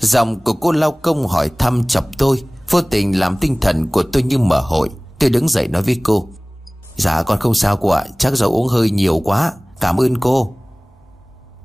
Giọng của cô lao công hỏi thăm chọc tôi, Vô tình làm tinh thần của tôi như mở hội. Tôi đứng dậy nói với cô Dạ con không sao cô ạ, Chắc do uống hơi nhiều quá, Cảm ơn cô.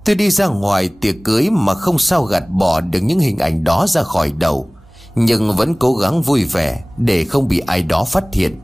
Tôi đi ra ngoài tiệc cưới mà không sao gạt bỏ được những hình ảnh đó ra khỏi đầu, Nhưng vẫn cố gắng vui vẻ để không bị ai đó phát hiện.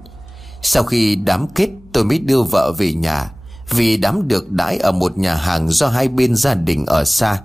Sau khi đám kết, tôi mới đưa vợ về nhà, Vì đám được đãi ở một nhà hàng do hai bên gia đình ở xa.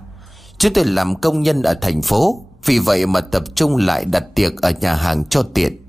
Chúng tôi làm công nhân ở thành phố, Vì vậy mà tập trung lại đặt tiệc ở nhà hàng cho tiện.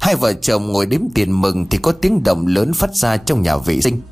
Hai vợ chồng ngồi đếm tiền mừng thì có tiếng động lớn phát ra trong nhà vệ sinh.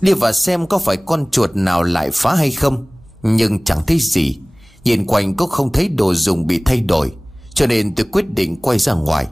Đi vào xem có phải con chuột nào lại phá hay không, Nhưng chẳng thấy gì. Nhìn quanh cũng không thấy đồ dùng bị thay đổi, Cho nên tôi quyết định quay ra ngoài.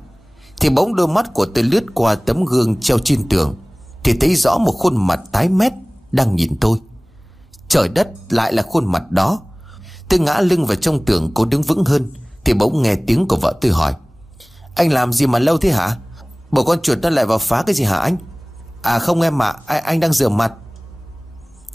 Thì bóng đôi mắt của tôi lướt qua tấm gương treo trên tường, Thì thấy rõ một khuôn mặt tái mét Đang nhìn tôi. Trời đất, lại là khuôn mặt đó. Tôi ngã lưng vào trong tường cố đứng vững hơn, Thì bỗng nghe tiếng của vợ tôi hỏi. Anh làm gì mà lâu thế hả? Bộ con chuột nó lại vào phá cái gì hả anh? À không em ạ à, anh đang rửa mặt.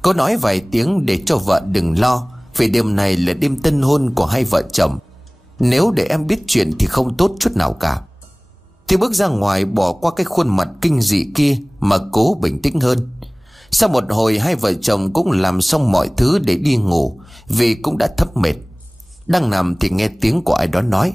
Cô nói vài tiếng để cho vợ đừng lo Vì đêm này là đêm tân hôn của hai vợ chồng. Nếu để em biết chuyện thì không tốt chút nào cả. Thì bước ra ngoài bỏ qua cái khuôn mặt kinh dị kia Mà cố bình tĩnh hơn. Sau một hồi hai vợ chồng cũng làm xong mọi thứ để đi ngủ Vì cũng đã thấp mệt. Đang nằm thì nghe tiếng của ai đó nói.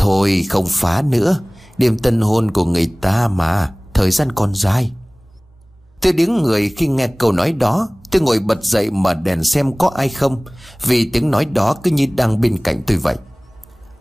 Thôi không phá nữa. Đêm tân hôn của người ta mà. Thời gian còn dài. Tôi đứng người khi nghe câu nói đó. Tôi ngồi bật dậy mở đèn xem có ai không. Vì tiếng nói đó cứ như đang bên cạnh tôi vậy.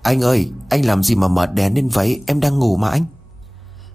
Anh ơi, Anh làm gì mà mở đèn lên vậy? Em đang ngủ mà anh.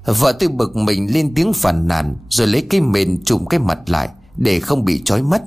Vợ tôi bực mình lên tiếng phàn nàn, Rồi lấy cái mền trùm cái mặt lại, Để không bị chói mắt.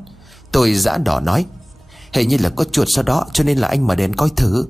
Tôi giã đỏ nói, Hình như là có chuột sau đó, Cho nên là anh mở đèn coi thử.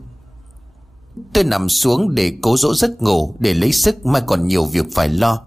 Tôi nằm xuống để cố dỗ giấc ngủ, Để lấy sức, mai còn nhiều việc phải lo.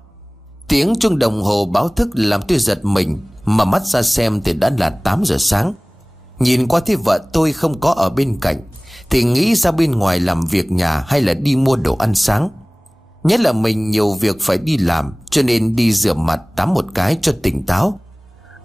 Tiếng chuông đồng hồ báo thức làm tôi giật mình, Mà mắt ra xem thì đã là 8 giờ sáng. Nhìn qua thấy vợ tôi không có ở bên cạnh, Thì nghĩ ra bên ngoài làm việc nhà hay là đi mua đồ ăn sáng. Nhất là mình nhiều việc phải đi làm, Cho nên đi rửa mặt, tắm một cái cho tỉnh táo.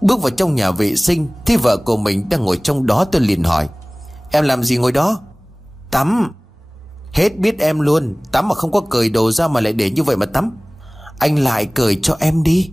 Bước vào trong nhà vệ sinh Thì vợ của mình đang ngồi trong đó, tôi liền hỏi, Em làm gì ngồi đó? Tắm. Hết biết em luôn. Tắm mà không có cởi đồ ra mà lại để như vậy mà tắm. Anh lại cười cho em đi.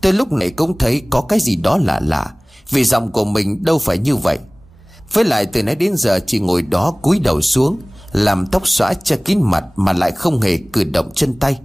Tôi lúc này cũng thấy có cái gì đó lạ lạ. Vì giọng của mình đâu phải như vậy. Với lại từ nãy đến giờ chỉ ngồi đó cúi đầu xuống, Làm tóc xõa che kín mặt Mà lại không hề cử động chân tay.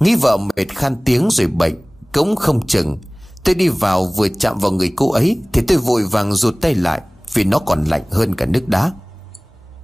Nghĩ vợ mệt khan tiếng rồi bệnh, Cũng không chừng. Tôi đi vào vừa chạm vào người cô ấy, Thì tôi vội vàng rụt tay lại Vì nó còn lạnh hơn cả nước đá.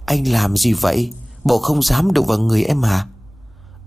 Anh làm gì vậy? Bộ không dám đụng vào người em à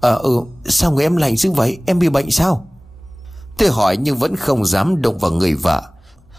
Ờ ừ Sao người em lạnh dữ vậy? Em bị bệnh sao? Tôi hỏi nhưng vẫn không dám động vào người vợ.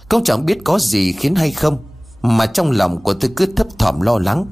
Cũng chẳng biết có gì khiến hay không, Mà trong lòng của tôi cứ thấp thỏm lo lắng.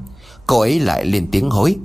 Cô ấy lại lên tiếng hối.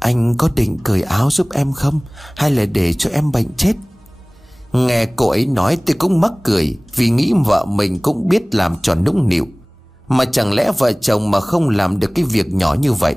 Anh có định cởi áo giúp em không? Hay là để cho em bệnh chết? Nghe cô ấy nói tôi cũng mắc cười, Vì nghĩ vợ mình cũng biết làm tròn nũng nịu. Mà chẳng lẽ vợ chồng mà không làm được cái việc nhỏ như vậy?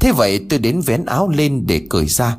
Thế vậy tôi đến vén áo lên để cởi ra.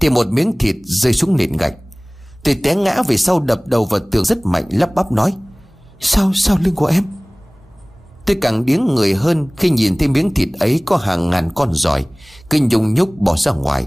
Thì một miếng thịt rơi xuống nền gạch. Tôi té ngã về sau đập đầu vào tường rất mạnh, lắp bắp nói, Sao sao lưng của em? Tôi càng điếng người hơn Khi nhìn thấy miếng thịt ấy có hàng ngàn con giỏi Kinh nhung nhúc bỏ ra ngoài.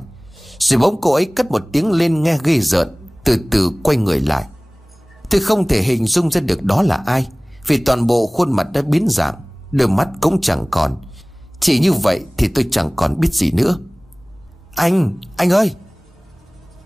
Rồi bóng cô ấy cất một tiếng lên nghe ghê rợn, Từ từ quay người lại. Tôi không thể hình dung ra được đó là ai, Vì toàn bộ khuôn mặt đã biến dạng, Đôi mắt cũng chẳng còn. Chỉ như vậy thì tôi chẳng còn biết gì nữa. Anh, anh ơi!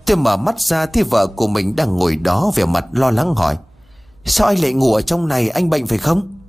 Tôi mở mắt ra thì vợ của mình đang ngồi đó vẻ mặt lo lắng hỏi Sao anh lại ngủ ở trong này? Anh bệnh phải không?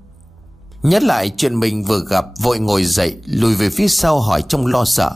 Nhớ lại chuyện mình vừa gặp Vội ngồi dậy Lùi về phía sau hỏi trong lo sợ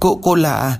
Cô cô là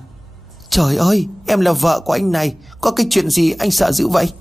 Trời ơi em là vợ của anh này Có cái chuyện gì anh sợ dữ vậy?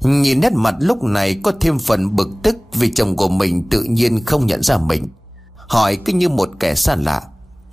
Nhìn nét mặt lúc này Có thêm phần bực tức Vì chồng của mình tự nhiên không nhận ra mình. Hỏi cứ như một kẻ xa lạ.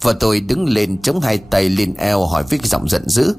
Và tôi đứng lên chống hai tay lên eo Hỏi với giọng giận dữ.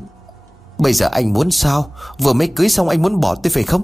Bây giờ anh muốn sao? Vừa mới cưới xong anh muốn bỏ tôi phải không?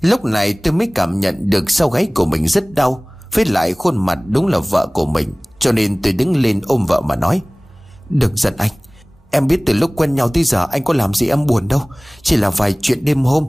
Lúc này tôi mới cảm nhận được sau gáy của mình rất đau, Với lại khuôn mặt đúng là vợ của mình, Cho nên tôi đứng lên ôm vợ mà nói, Đừng giận anh. Em biết từ lúc quen nhau tới giờ anh có làm gì em buồn đâu, Chỉ là vài chuyện đêm hôm.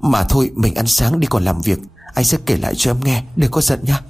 Mà thôi, mình ăn sáng đi còn làm việc, Anh sẽ kể lại cho em nghe, Đừng có giận nha.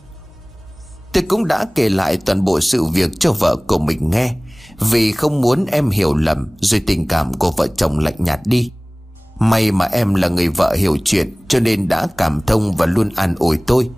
Tôi cũng đã kể lại toàn bộ sự việc cho vợ của mình nghe, vì không muốn em hiểu lầm Rồi tình cảm của vợ chồng lạnh nhạt đi. May mà em là người vợ hiểu chuyện, Cho nên đã cảm thông và luôn an ủi tôi.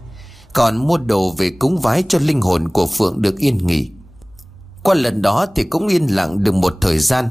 Còn mua đồ về cúng vái cho linh hồn của Phượng được yên nghỉ. Qua lần đó thì cũng yên lặng được một thời gian.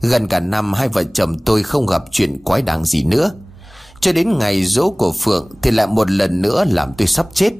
Gần cả năm hai vợ chồng tôi không gặp chuyện quái đáng gì nữa. Cho đến ngày dỗ của Phượng Thì lại một lần nữa làm tôi sắp chết.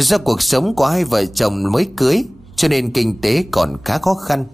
Do cuộc sống của hai vợ chồng mới cưới, cho nên kinh tế còn khá khó khăn.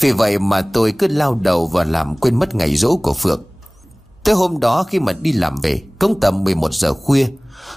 Vì vậy mà tôi cứ lao đầu và làm quên mất ngày rỗ của Phượng. Tới hôm đó khi mà đi làm về công tầm 11 giờ khuya,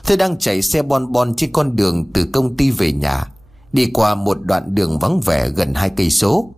Tôi đang chạy xe bon bon trên con đường từ công ty về nhà, Đi qua một đoạn đường vắng vẻ gần hai cây số.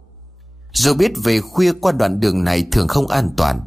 Dù biết về khuya qua đoạn đường này thường không an toàn,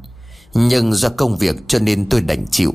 Nhưng do công việc cho nên tôi đành chịu.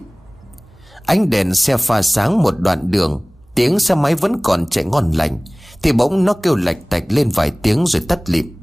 Ánh đèn xe pha sáng một đoạn đường Tiếng xe máy vẫn còn chạy ngon lành. Thì bỗng nó kêu lạch tạch lên vài tiếng rồi tắt lịm.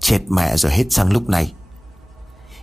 Chết mẹ rồi, hết xăng lúc này.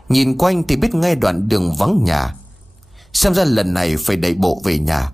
Nhìn quanh thì biết ngay đoạn đường vắng nhà. Xem ra lần này phải đẩy bộ về nhà.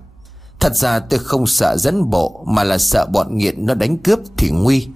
Thật ra tôi không sợ dẫn bộ, Mà là sợ bọn nghiện nó đánh cướp thì nguy.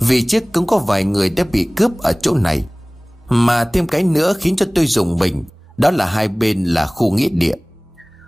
Vì trước cũng có vài người đã bị cướp ở chỗ này. Mà thêm cái nữa khiến cho tôi dùng mình, Đó là hai bên là khu nghĩa địa.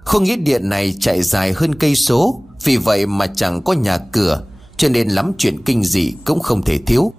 Khu nghĩa địa này chạy dài hơn cây số vì vậy mà chẳng có nhà cửa, Cho nên lắm chuyện kinh dị cũng không thể thiếu.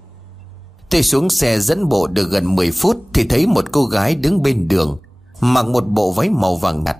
Tôi xuống xe dẫn bộ được gần 10 phút Thì thấy một cô gái đứng bên đường, Mặc một bộ váy màu vàng ngặt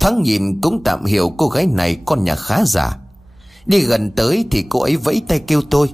Thoáng nhìn cũng tạm hiểu cô gái này con nhà khá giả Đi gần tới thì cô ấy vẫy tay kêu tôi.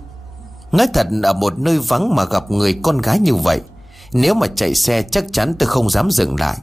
Nói thật ở một nơi vắng mà gặp người con gái như vậy, Nếu mà chạy xe chắc chắn tôi không dám dừng lại.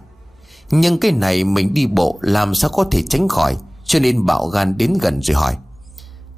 Nhưng cái này mình đi bộ làm sao có thể tránh khỏi? Cho nên bảo gan đến gần rồi hỏi,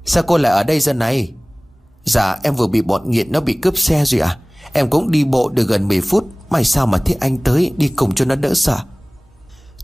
Sao cô lại ở đây giờ này? Dạ em vừa bị bọn nghiện nó bị cướp xe rồi à Em cũng đi bộ được gần 10 phút May sao mà thấy anh tới, đi cùng cho nó đỡ sợ.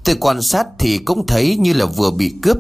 Tôi quan sát thì cũng thấy như là vừa bị cướp,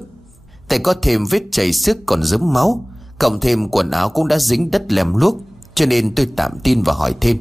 Tay có thêm vết chảy sức còn dấm máu, Cộng thêm quần áo cũng đã dính đất lem luốc, Cho nên tôi tạm tin và hỏi thêm.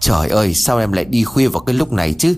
Trời ơi, sao em lại đi khuya vào cái lúc này chứ?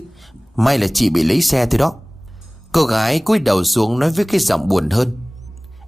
May là chị bị lấy xe thôi đó. Cô gái cúi đầu xuống nói với cái giọng buồn hơn.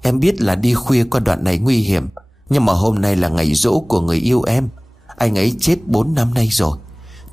Em biết là đi khuya qua đoạn này nguy hiểm, Nhưng mà hôm nay là ngày rỗ của người yêu em. Anh ấy chết 4 năm nay rồi.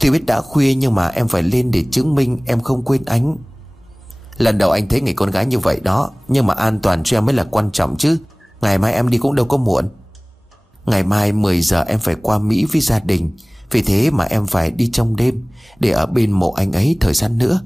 Tuy biết đã khuya nhưng mà em phải lên để chứng minh em không quên anh. Lần đầu anh thấy người con gái như vậy đó, Nhưng mà an toàn cho em mới là quan trọng chứ. Ngày mai em đi cũng đâu có muộn. Ngày mai 10 giờ em phải qua Mỹ với gia đình. Vì thế mà em phải đi trong đêm Để ở bên mộ anh ấy thời gian nữa.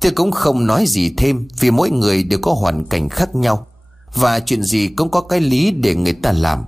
Tôi cũng không nói gì thêm Vì mỗi người đều có hoàn cảnh khác nhau. Và chuyện gì cũng có cái lý để người ta làm.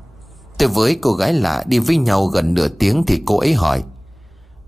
Tôi với cô gái lạ đi với nhau gần nửa tiếng Thì cô ấy hỏi,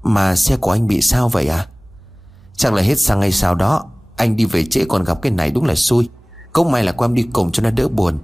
Mà xe của anh bị sao vậy à? Chắc là hết xăng hay sao đó? Anh đi về trễ còn gặp cái này đúng là xui. Cũng may là em đi cùng cho nó đỡ buồn.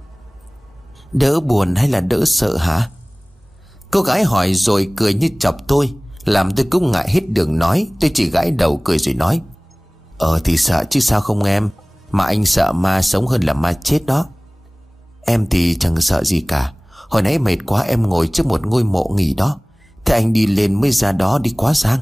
Đỡ buồn hay là đỡ sợ hả? Cô gái hỏi rồi cười như chọc tôi, Làm tôi cũng ngại hết đường nói, Tôi chỉ gãi đầu cười rồi nói Ờ thì sợ chứ sao không em? Mà anh sợ ma sống hơn là ma chết đó. Em thì chẳng sợ gì cả. Hồi nãy mệt quá em ngồi trước một ngôi mộ nghỉ đó. Thế anh đi lên mới ra đó đi quá giang.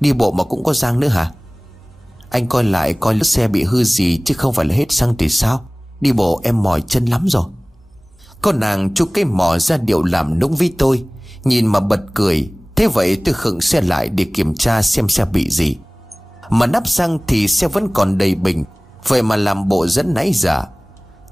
Đi bộ mà cũng có giang nữa hả? Anh coi lại coi lướt xe bị hư gì Chứ không phải là hết xăng thì sao? Đi bộ em mỏi chân lắm rồi. Con nàng chúc cái mỏ ra điệu làm nũng với tôi. Nhìn mà bật cười. Thế vậy tôi khựng xe lại để kiểm tra xem xe bị gì. Mà nắp xăng thì xe vẫn còn đầy bình. Vậy mà làm bộ dẫn nãy giờ.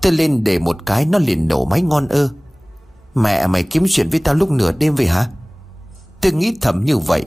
Tôi lên để một cái, nó liền nổ máy ngon ơ. Mẹ, mày kiếm chuyện với tao lúc nửa đêm vậy hả? Tôi nghĩ thầm như vậy.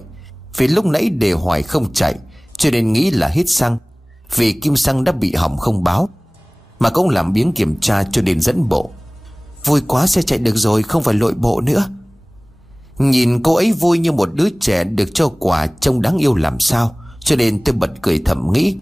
Vì lúc nãy để hoài không chạy, Cho nên nghĩ là hết xăng. Vì kim xăng đã bị hỏng không báo, Mà cũng làm biếng kiểm tra cho đến dẫn bộ. Vui quá, xe chạy được rồi, Không phải lội bộ nữa. Nhìn cô ấy vui như một đứa trẻ Được cho quà trông đáng yêu làm sao. Cho nên tôi bật cười thầm nghĩ.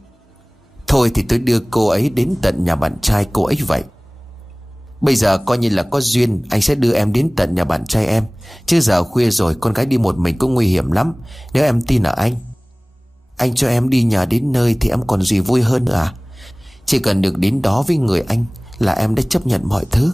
Thôi thì tôi đưa cô ấy đến tận nhà bạn trai cô ấy vậy. Bây giờ coi như là có duyên, Anh sẽ đưa em đến tận nhà bạn trai em. Chứ giờ khuya rồi, con gái đi một mình cũng nguy hiểm lắm. Nếu em tin ở anh Anh cho em đi nhà đến nơi Thì em còn gì vui hơn nữa à? Chỉ cần được đến đó với người anh Là em đã chấp nhận mọi thứ.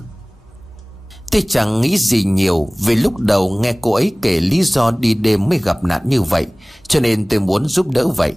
Tôi chẳng nghĩ gì nhiều, Vì lúc đầu nghe cô ấy kể lý do đi đêm mới gặp nạn như vậy. Cho nên tôi muốn giúp đỡ vậy.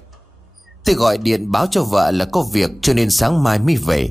Tôi gọi điện báo cho vợ là có việc Cho nên sáng mai mới về.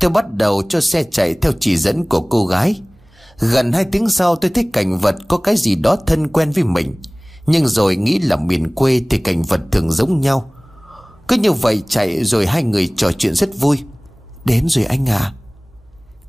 Tôi bắt đầu cho xe chạy theo chỉ dẫn của cô gái. Gần hai tiếng sau tôi thấy cảnh vật có cái gì đó thân quen với mình. Nhưng rồi nghĩ là miền quê thì cảnh vật thường giống nhau. Cứ như vậy chạy rồi hai người trò chuyện rất vui. Đến rồi anh à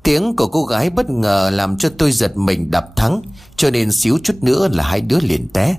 Tiếng của cô gái bất ngờ làm cho tôi giật mình đạp thắng, Cho nên xíu chút nữa là hai đứa liền té.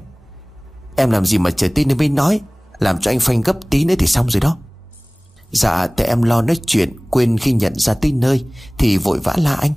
Em làm gì mà chờ tin nên mới nói? Làm cho anh phanh gấp tí nữa thì xong rồi đó. Dạ tại em lo nói chuyện, Quên khi nhận ra tới nơi, Thì vội vã la anh.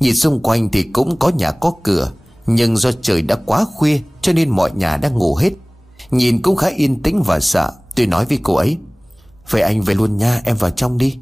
Nhìn xung quanh thì cũng có nhà có cửa, Nhưng do trời đã quá khuya, Cho nên mọi nhà đang ngủ hết. Nhìn cũng khá yên tĩnh và sợ, Tôi nói với cô ấy. Vậy anh về luôn nha, em vào trong đi.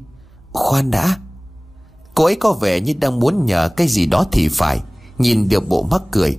Khoan đã. Cô ấy có vẻ như đang muốn nhờ cái gì đó thì phải, Nhìn được bộ mắc cười.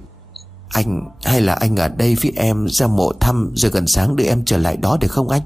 Anh, hay là anh ở đây với em ra mộ thăm Rồi gần sáng đưa em trở lại đó được không anh?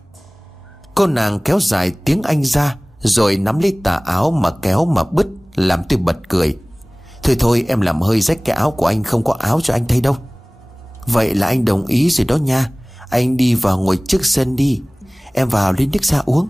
Cô nàng kéo dài tiếng anh ra, Rồi nắm lấy tà áo mà kéo mà bứt, Làm tôi bật cười. Thôi thôi, em làm hơi rách cái áo của anh, Không có áo cho anh thay đâu. Vậy là anh đồng ý rồi đó nha. Anh đi vào ngồi trước sân đi. Em vào lấy nước ra uống.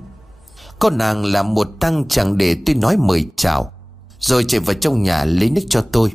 Cô nàng làm một tăng chẳng để tôi nói mời chào. Rồi chạy vào trong nhà lấy nước cho tôi.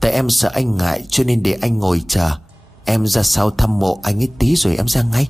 Tại em sợ anh ngại, cho nên để anh ngồi chờ. Em ra sau thăm mộ anh ấy tí rồi em ra ngay.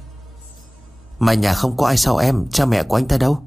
Mà nhà không có ai sau em, Cha mẹ của anh ta đâu.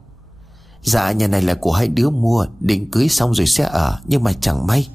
Dạ nhà này là của hai đứa mua, Định cưới xong rồi sẽ ở, Nhưng mà chẳng may.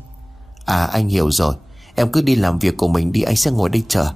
À anh hiểu rồi. Em cứ đi làm việc của mình đi, anh sẽ ngồi đây chờ.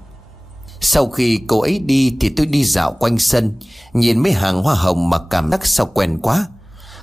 Sau khi cô ấy đi Thì tôi đi dạo quanh sân, Nhìn mấy hàng hoa hồng mà cảm giác sao quen quá.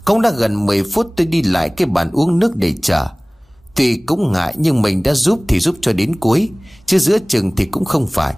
Cũng đã gần 10 phút tôi đi lại cái bàn uống nước để chờ. Tuy cũng ngại nhưng mình đã giúp thì giúp cho đến cuối, Chứ giữa chừng thì cũng không phải.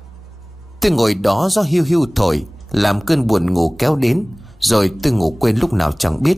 Tôi ngồi đó do hiu hiu thổi, Làm cơn buồn ngủ kéo đến, Rồi tôi ngủ quên lúc nào chẳng biết.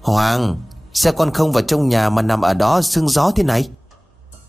Hoàng, Sao con không vào trong nhà mà nằm ở đó sương gió thế này?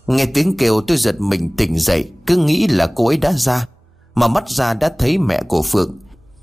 Nghe tiếng kêu tôi giật mình tỉnh dậy, Cứ nghĩ là cô ấy đã ra, Mà mắt ra đã thấy mẹ của Phượng.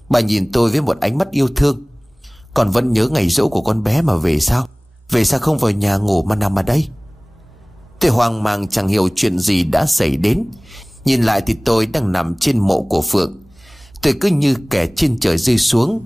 Bà nhìn tôi với một ánh mắt yêu thương. Còn vẫn nhớ ngày dỗ của con bé mà về sao? Về sao không vào nhà ngủ mà nằm ở đây? Tôi hoang mang chẳng hiểu chuyện gì đã xảy đến. Nhìn lại thì tôi đang nằm trên mộ của Phượng. Tôi cứ như kẻ trên trời rơi xuống.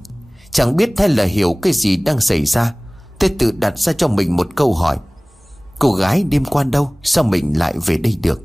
Chẳng biết hay là hiểu cái gì đang xảy ra. Tôi tự đặt ra cho mình một câu hỏi. Cô gái đêm qua đâu? Sao mình lại về đây được?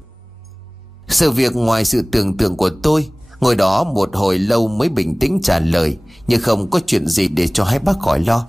Sự việc ngoài sự tưởng tượng của tôi, Ngồi đó một hồi lâu mới bình tĩnh trả lời. Nhưng không có chuyện gì để cho hai bác khỏi lo.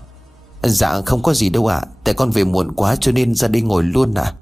Dạ không có gì đâu ạ. Tại con về muộn quá cho nên ra đây ngồi luôn ạ.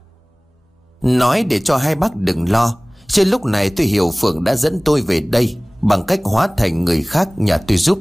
Nói để cho hai bác đừng lo. Trên lúc này tôi hiểu Phượng đã dẫn tôi về đây Bằng cách hóa thành người khác nhà tôi giúp.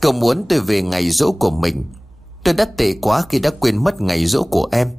Cậu muốn tôi về ngày dỗ của mình. Tôi đã tệ quá khi đã quên mất ngày dỗ của em.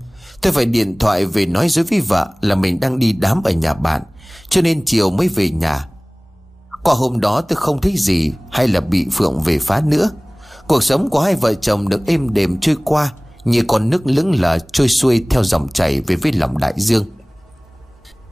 Tôi phải điện thoại về nói dối với vợ Là mình đang đi đám ở nhà bạn, Cho nên chiều mới về nhà. Qua hôm đó tôi không thấy gì Hay là bị Phượng về phá nữa. Cuộc sống của hai vợ chồng được êm đềm trôi qua, Như con nước lững lờ trôi xuôi Theo dòng chảy về với lòng đại dương.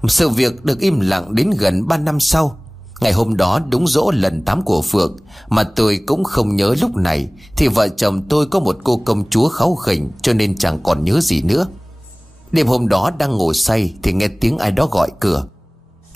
Sự việc được im lặng đến gần 3 năm sau. Ngày hôm đó đúng dỗ lần 8 của Phượng, Mà tôi cũng không nhớ lúc này, Thì vợ chồng tôi có một cô công chúa kháu khỉnh, Cho nên chẳng còn nhớ gì nữa. Đêm hôm đó đang ngủ say Thì nghe tiếng ai đó gọi cửa.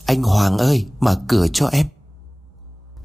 Anh Hoàng ơi, mở cửa cho em.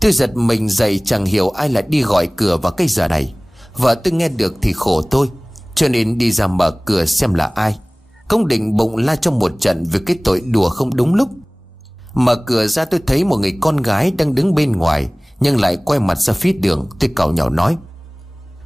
Tôi giật mình dậy chẳng hiểu ai lại đi gọi cửa vào cái giờ này. Vợ tôi nghe được thì khổ tôi, Cho nên đi ra mở cửa xem là ai. Công định bụng la trong một trận Vì cái tội đùa không đúng lúc. Mở cửa ra tôi thấy một người con gái đang đứng bên ngoài, Nhưng lại quay mặt ra phía đường, Tôi cào nhỏ nói.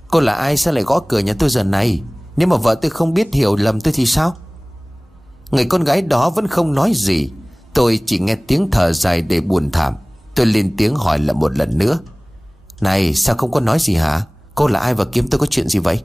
Cô là ai sao lại gõ cửa nhà tôi giờ này? Nếu mà vợ tôi không biết hiểu lầm tôi thì sao? Người con gái đó vẫn không nói gì. Tôi chỉ nghe tiếng thở dài để buồn thảm. Tôi lên tiếng hỏi lại một lần nữa. Này, sao không có nói gì hả? Cô là ai và kiếm tôi có chuyện gì vậy?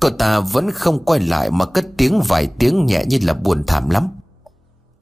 Cô ta vẫn không quay lại Mà cất tiếng vài tiếng nhẹ như là buồn thảm lắm.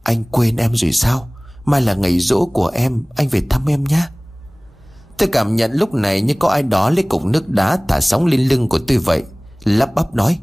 Anh quên em rồi sao? Mai là ngày rỗ của em, Anh về thăm em nhé Tôi cảm nhận lúc này như có ai đó lấy cục nước đá thả sóng lên lưng của tôi vậy. Lắp bắp nói,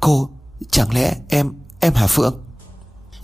Cô, chẳng lẽ em Em Hà Phượng?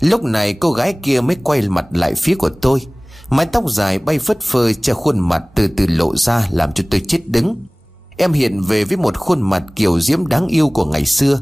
Lúc này cô gái kia mới quay mặt lại phía của tôi. Mái tóc dài bay phất phơ che khuôn mặt từ từ lộ ra làm cho tôi chết đứng. Em hiện về với một khuôn mặt kiểu diễm đáng yêu của ngày xưa.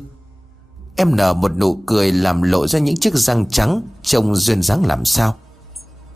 Em nở một nụ cười làm lộ ra những chiếc răng trắng Trông duyên dáng làm sao.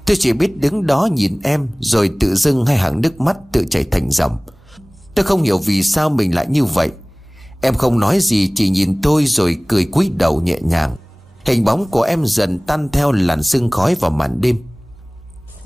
Tôi chỉ biết đứng đó nhìn em Rồi tự dưng hai hàng nước mắt tự chảy thành dòng. Tôi không hiểu vì sao mình lại như vậy. Em không nói gì, chỉ nhìn tôi rồi cười cúi đầu nhẹ nhàng. Hình bóng của em dần tan theo làn sương khói vào màn đêm.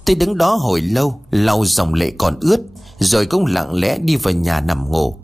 Tôi đứng đó hồi lâu, Lau dòng lệ còn ướt, Rồi cũng lặng lẽ đi vào nhà nằm ngủ.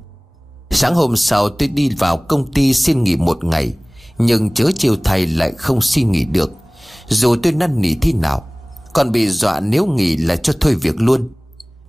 Sáng hôm sau tôi đi vào công ty xin nghỉ một ngày, Nhưng chớ chiều thầy lại không xin nghỉ được. Dù tôi năn nỉ thế nào, Còn bị dọa nếu nghỉ là cho thôi việc luôn.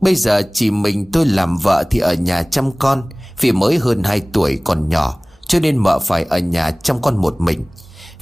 Bây giờ chỉ mình tôi làm vợ thì ở nhà chăm con, Vì mới hơn 2 tuổi còn nhỏ, Cho nên mợ phải ở nhà chăm con một mình.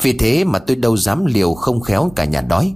Vì thế mà tôi đâu dám liều không khéo cả nhà đói.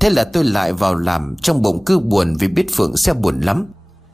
Thế là tôi lại vào làm Trong bụng cứ buồn vì biết Phượng sẽ buồn lắm.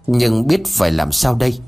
Nhưng biết phải làm sao đây?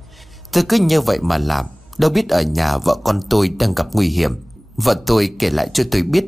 Tôi cứ như vậy mà làm. Đâu biết ở nhà vợ con tôi đang gặp nguy hiểm. Vợ tôi kể lại cho tôi biết.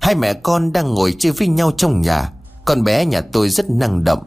Hai mẹ con đang ngồi chơi với nhau trong nhà. Con bé nhà tôi rất năng động.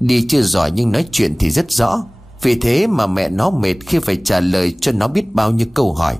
Đi chưa giỏi nhưng nói chuyện thì rất rõ. Vì thế mà mẹ nó mệt khi phải trả lời cho nó biết bao nhiêu câu hỏi.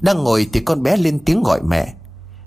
Đang ngồi thì con bé lên tiếng gọi mẹ.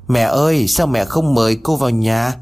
Mẹ ơi, sao mẹ không mời cô vào nhà?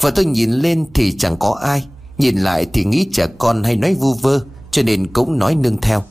Và tôi nhìn lên thì chẳng có ai, Nhìn lại thì nghĩ trẻ con hay nói vu vơ, Cho nên cũng nói nương theo.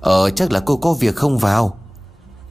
Ờ chắc là cô có việc không vào?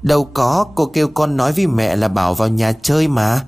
Đâu có, cô kêu con nói với mẹ là bảo vào nhà chơi mà.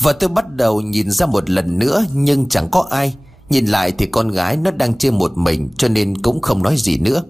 Và tôi bắt đầu nhìn ra một lần nữa, Nhưng chẳng có ai. Nhìn lại thì con gái nó đang chơi một mình, Cho nên cũng không nói gì nữa.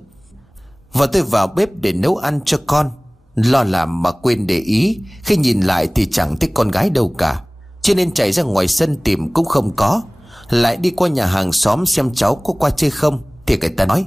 Và tôi vào bếp để nấu ăn cho con. Lo làm mà quên để ý, Khi nhìn lại thì chẳng thấy con gái đâu cả. Cho nên chạy ra ngoài sân tìm cũng không có. Lại đi qua nhà hàng xóm xem cháu có qua chơi không, Thì người ta nói,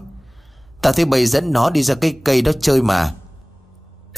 tao thấy bầy dẫn nó đi ra cái cây đó chơi mà.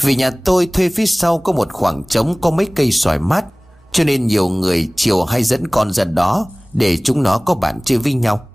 Vì nhà tôi thuê phía sau có một khoảng trống có mấy cây xoài mát, Cho nên nhiều người chiều hay dẫn con ra đó Để chúng nó có bạn chơi với nhau.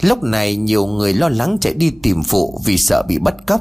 Lúc này nhiều người lo lắng chạy đi tìm phụ Vì sợ bị bắt cóc.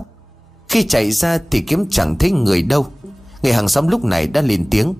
Khi chạy ra thì kiếm chẳng thấy người đâu. Người hàng xóm lúc này đã lên tiếng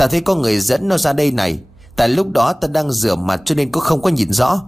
Ta thấy có người dẫn nó ra đây này. Tại lúc đó ta đang rửa mặt cho nên cũng không có nhìn rõ.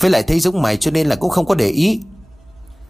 Với lại thấy giống mày cho nên là cũng không có để ý.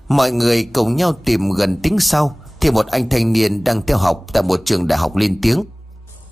Mọi người cùng nhau tìm gần tính sau, Thì một anh thanh niên đang theo học Tại một trường đại học lên tiếng.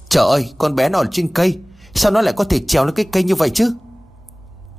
Trời ơi, con bé nó ở trên cây, Sao nó lại có thể trèo lên cái cây như vậy chứ?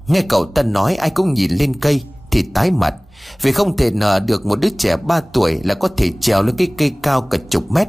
Nghe cậu Tân nói ai cũng nhìn lên cây Thì tái mặt, Vì không thể ngờ được một đứa trẻ 3 tuổi Là có thể trèo lên cái cây cao cả chục mét.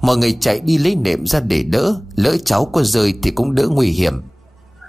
Mọi người chạy đi lấy nệm ra để đỡ, Lỡ cháu có rơi thì cũng đỡ nguy hiểm.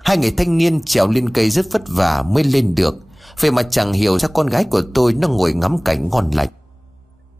Hai người thanh niên trèo lên cây rất vất vả mới lên được. Vậy mà chẳng hiểu sao con gái của tôi Nó ngồi ngắm cảnh ngon lành.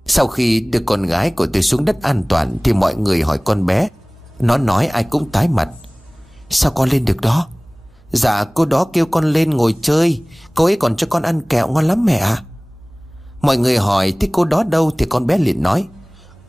Sau khi đưa con gái của tôi xuống đất an toàn Thì mọi người hỏi con bé. Nó nói ai cũng tái mặt. Sao con lên được đó? Dạ cô đó kêu con lên ngồi chơi. Cô ấy còn cho con ăn kẹo ngon lắm mẹ ạ. Mọi người hỏi, Thế cô đó đâu? Thì con bé liền nói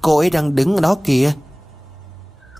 Cô ấy đang đứng đó kìa.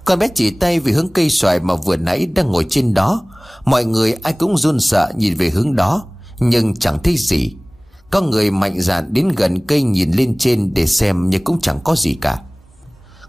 Con bé chỉ tay về hướng cây xoài Mà vừa nãy đang ngồi trên đó. Mọi người ai cũng run sợ nhìn về hướng đó, Nhưng chẳng thấy gì. Có người mạnh dạn đến gần cây nhìn lên trên để xem Nhưng cũng chẳng có gì cả.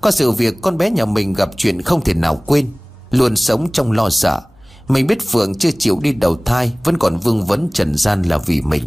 Có sự việc con bé nhà mình gặp chuyện không thể nào quên, Luôn sống trong lo sợ. Mình biết Phượng chưa chịu đi đầu thai, Vẫn còn vương vấn trần gian là vì mình.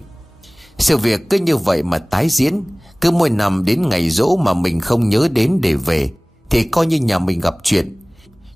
Sự việc cứ như vậy mà tái diễn cứ mỗi năm đến ngày rỗ mà mình không nhớ đến để về, Thì coi như nhà mình gặp chuyện.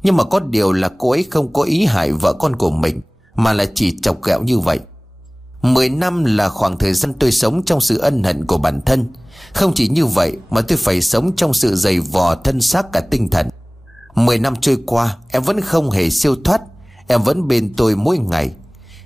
Nhưng mà có điều là cô ấy không có ý hại vợ con của mình, Mà là chỉ chọc ghẹo như vậy. Mười năm là khoảng thời gian tôi sống trong sự ân hận của bản thân. Không chỉ như vậy mà tôi phải sống trong sự dày vò thân xác cả tinh thần. Mười năm trôi qua, em vẫn không hề siêu thoát. Em vẫn bên tôi mỗi ngày.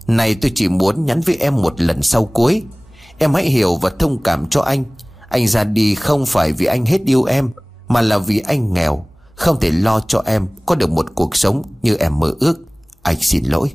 Này tôi chỉ muốn nhắn với em một lần sau cuối. Em hãy hiểu và thông cảm cho anh. Anh ra đi không phải vì anh hết yêu em, Mà là vì anh nghèo. Không thể lo cho em có được một cuộc sống như em mơ ước. Anh xin lỗi.